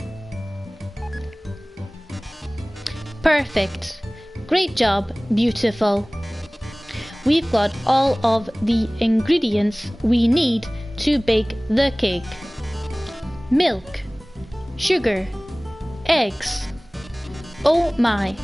Perfect. Great job, beautiful. We've got all of the ingredients we need to bake the cake. Milk, sugar, eggs. Oh my,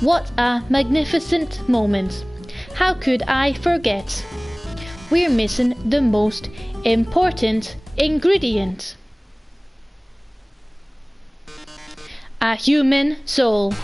what a magnificent moment. How could I forget? We're missing the most important ingredient. A human soul.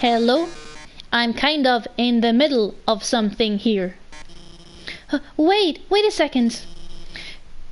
Hello? I'm kind of in the middle of something here. Uh, wait, wait a second.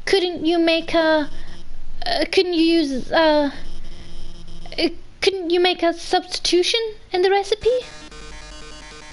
Couldn't you make a... Uh, couldn't you use... Uh, uh, couldn't you make a substitution in the recipe?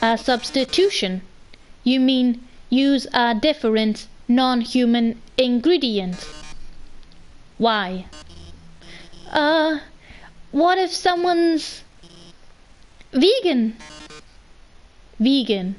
A substitution? You mean use a different non-human ingredient? Why? Uh, what if someone's vegan? Vegan.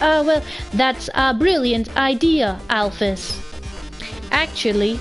Uh, well, that's a brilliant idea, Alphys. Actually,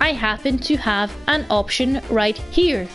I happen to have an option right here.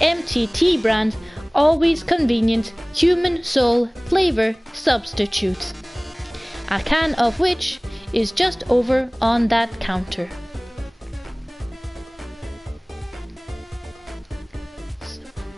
MTT brand always convenient human soul flavor substitute. A can of which is just over on that counter.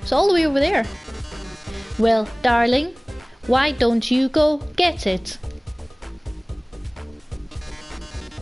It's all the way over there. Well, darling, why don't you go get it?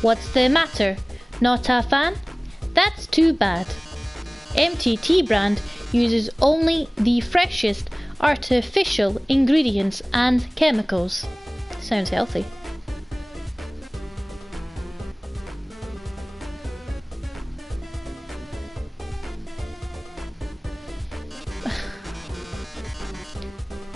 What's the matter? Not a fan? That's too bad. MTT brand uses only the freshest artificial ingredients and chemicals. Sounds healthy.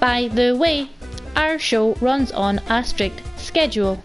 By the way, our show runs on a strict schedule.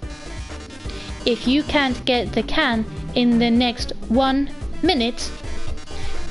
If you can't get the can in the next one minute,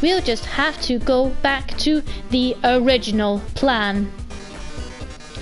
we'll just have to go back to the original plan.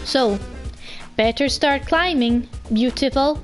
So, better start climbing, beautiful.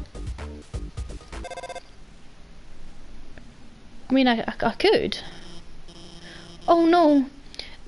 I mean, I, I, could. Oh no,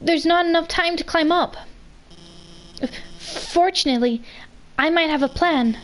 there's not enough time to climb up. Fortunately, I might have a plan.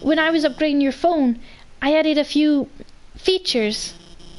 When I was upgrading your phone, I added a few features.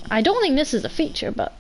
I don't think this is a feature, but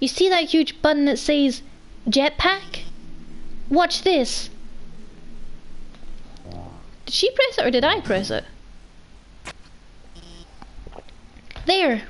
you see that huge button that says jetpack? Watch this. Did she press it or did I press it? There.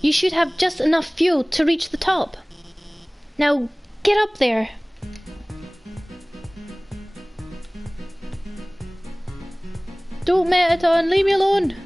You should have just enough fuel to reach the top. Now get up there. Don't Mettaton, leave me alone!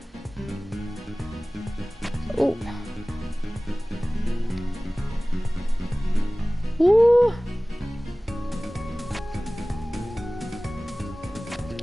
Oh. Ooh.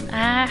Ah.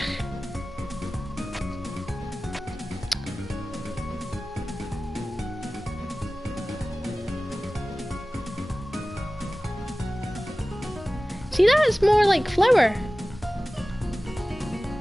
See, that is more like flour.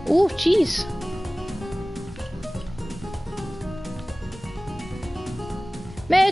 Oh, jeez.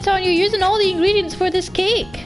Mettaton, you're using all the ingredients for this cake.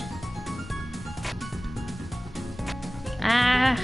Ah.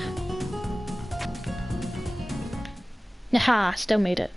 Aha, still made it.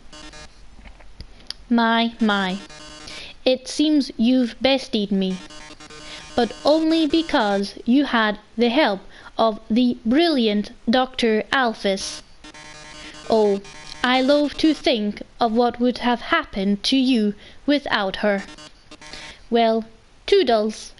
My, my. It seems you've bestied me. But only because you had the help of the brilliant Dr. Alphys. Oh, I loathe to think of what would have happened to you without her. Well, toodles.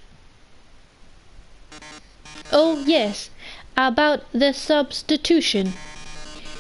Oh, yes, about the substitution.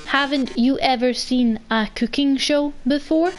Haven't you ever seen a cooking show before?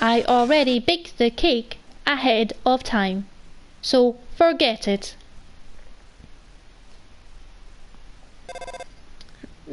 I already baked the cake ahead of time, so forget it.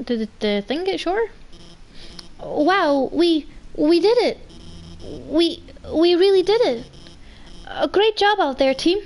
Did the thing get short? Wow, we we did it. We we really did it. A great job out there, team.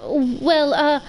Well, uh,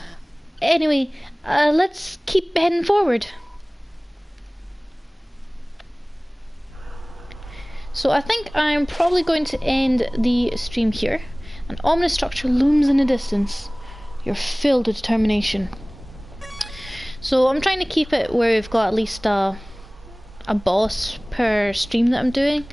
anyway, uh, let's keep heading forward. So I think I'm probably going to end the stream here. An ominous structure looms in the distance. You're filled with determination. So I'm trying to keep it where we've got at least a, a boss per stream that I'm doing.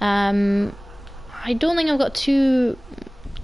Um, I don't think I've got too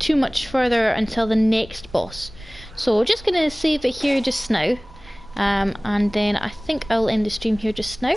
too much further until the next boss. So just going to save it here just now. Um, and then I think I'll end the stream here just now.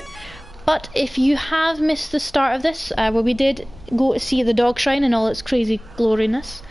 But if you have missed the start of this, uh, where we did go to see the dog shrine and all its crazy gloriness,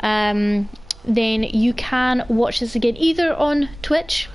um, then you can watch this again either on Twitch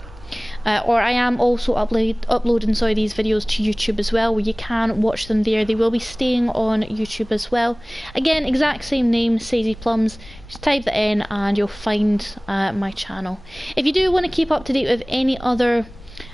uh, or I am also upload, uploading sorry, these videos to YouTube as well, where you can watch them there. They will be staying on YouTube as well. Again, exact same name, Saisie Plums. Just type that in and you'll find uh, my channel. If you do want to keep up to date with any other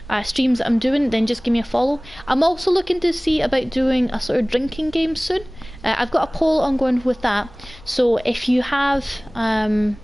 uh, streams that I'm doing, then just give me a follow. I'm also looking to see about doing a sort of drinking game soon. Uh, I've got a poll ongoing with that, so if you have um,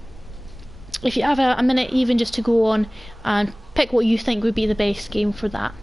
if you have a, a minute even just to go on and pick what you think would be the best game for that.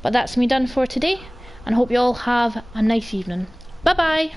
But that's me done for today, and hope you all have a nice evening. Bye bye!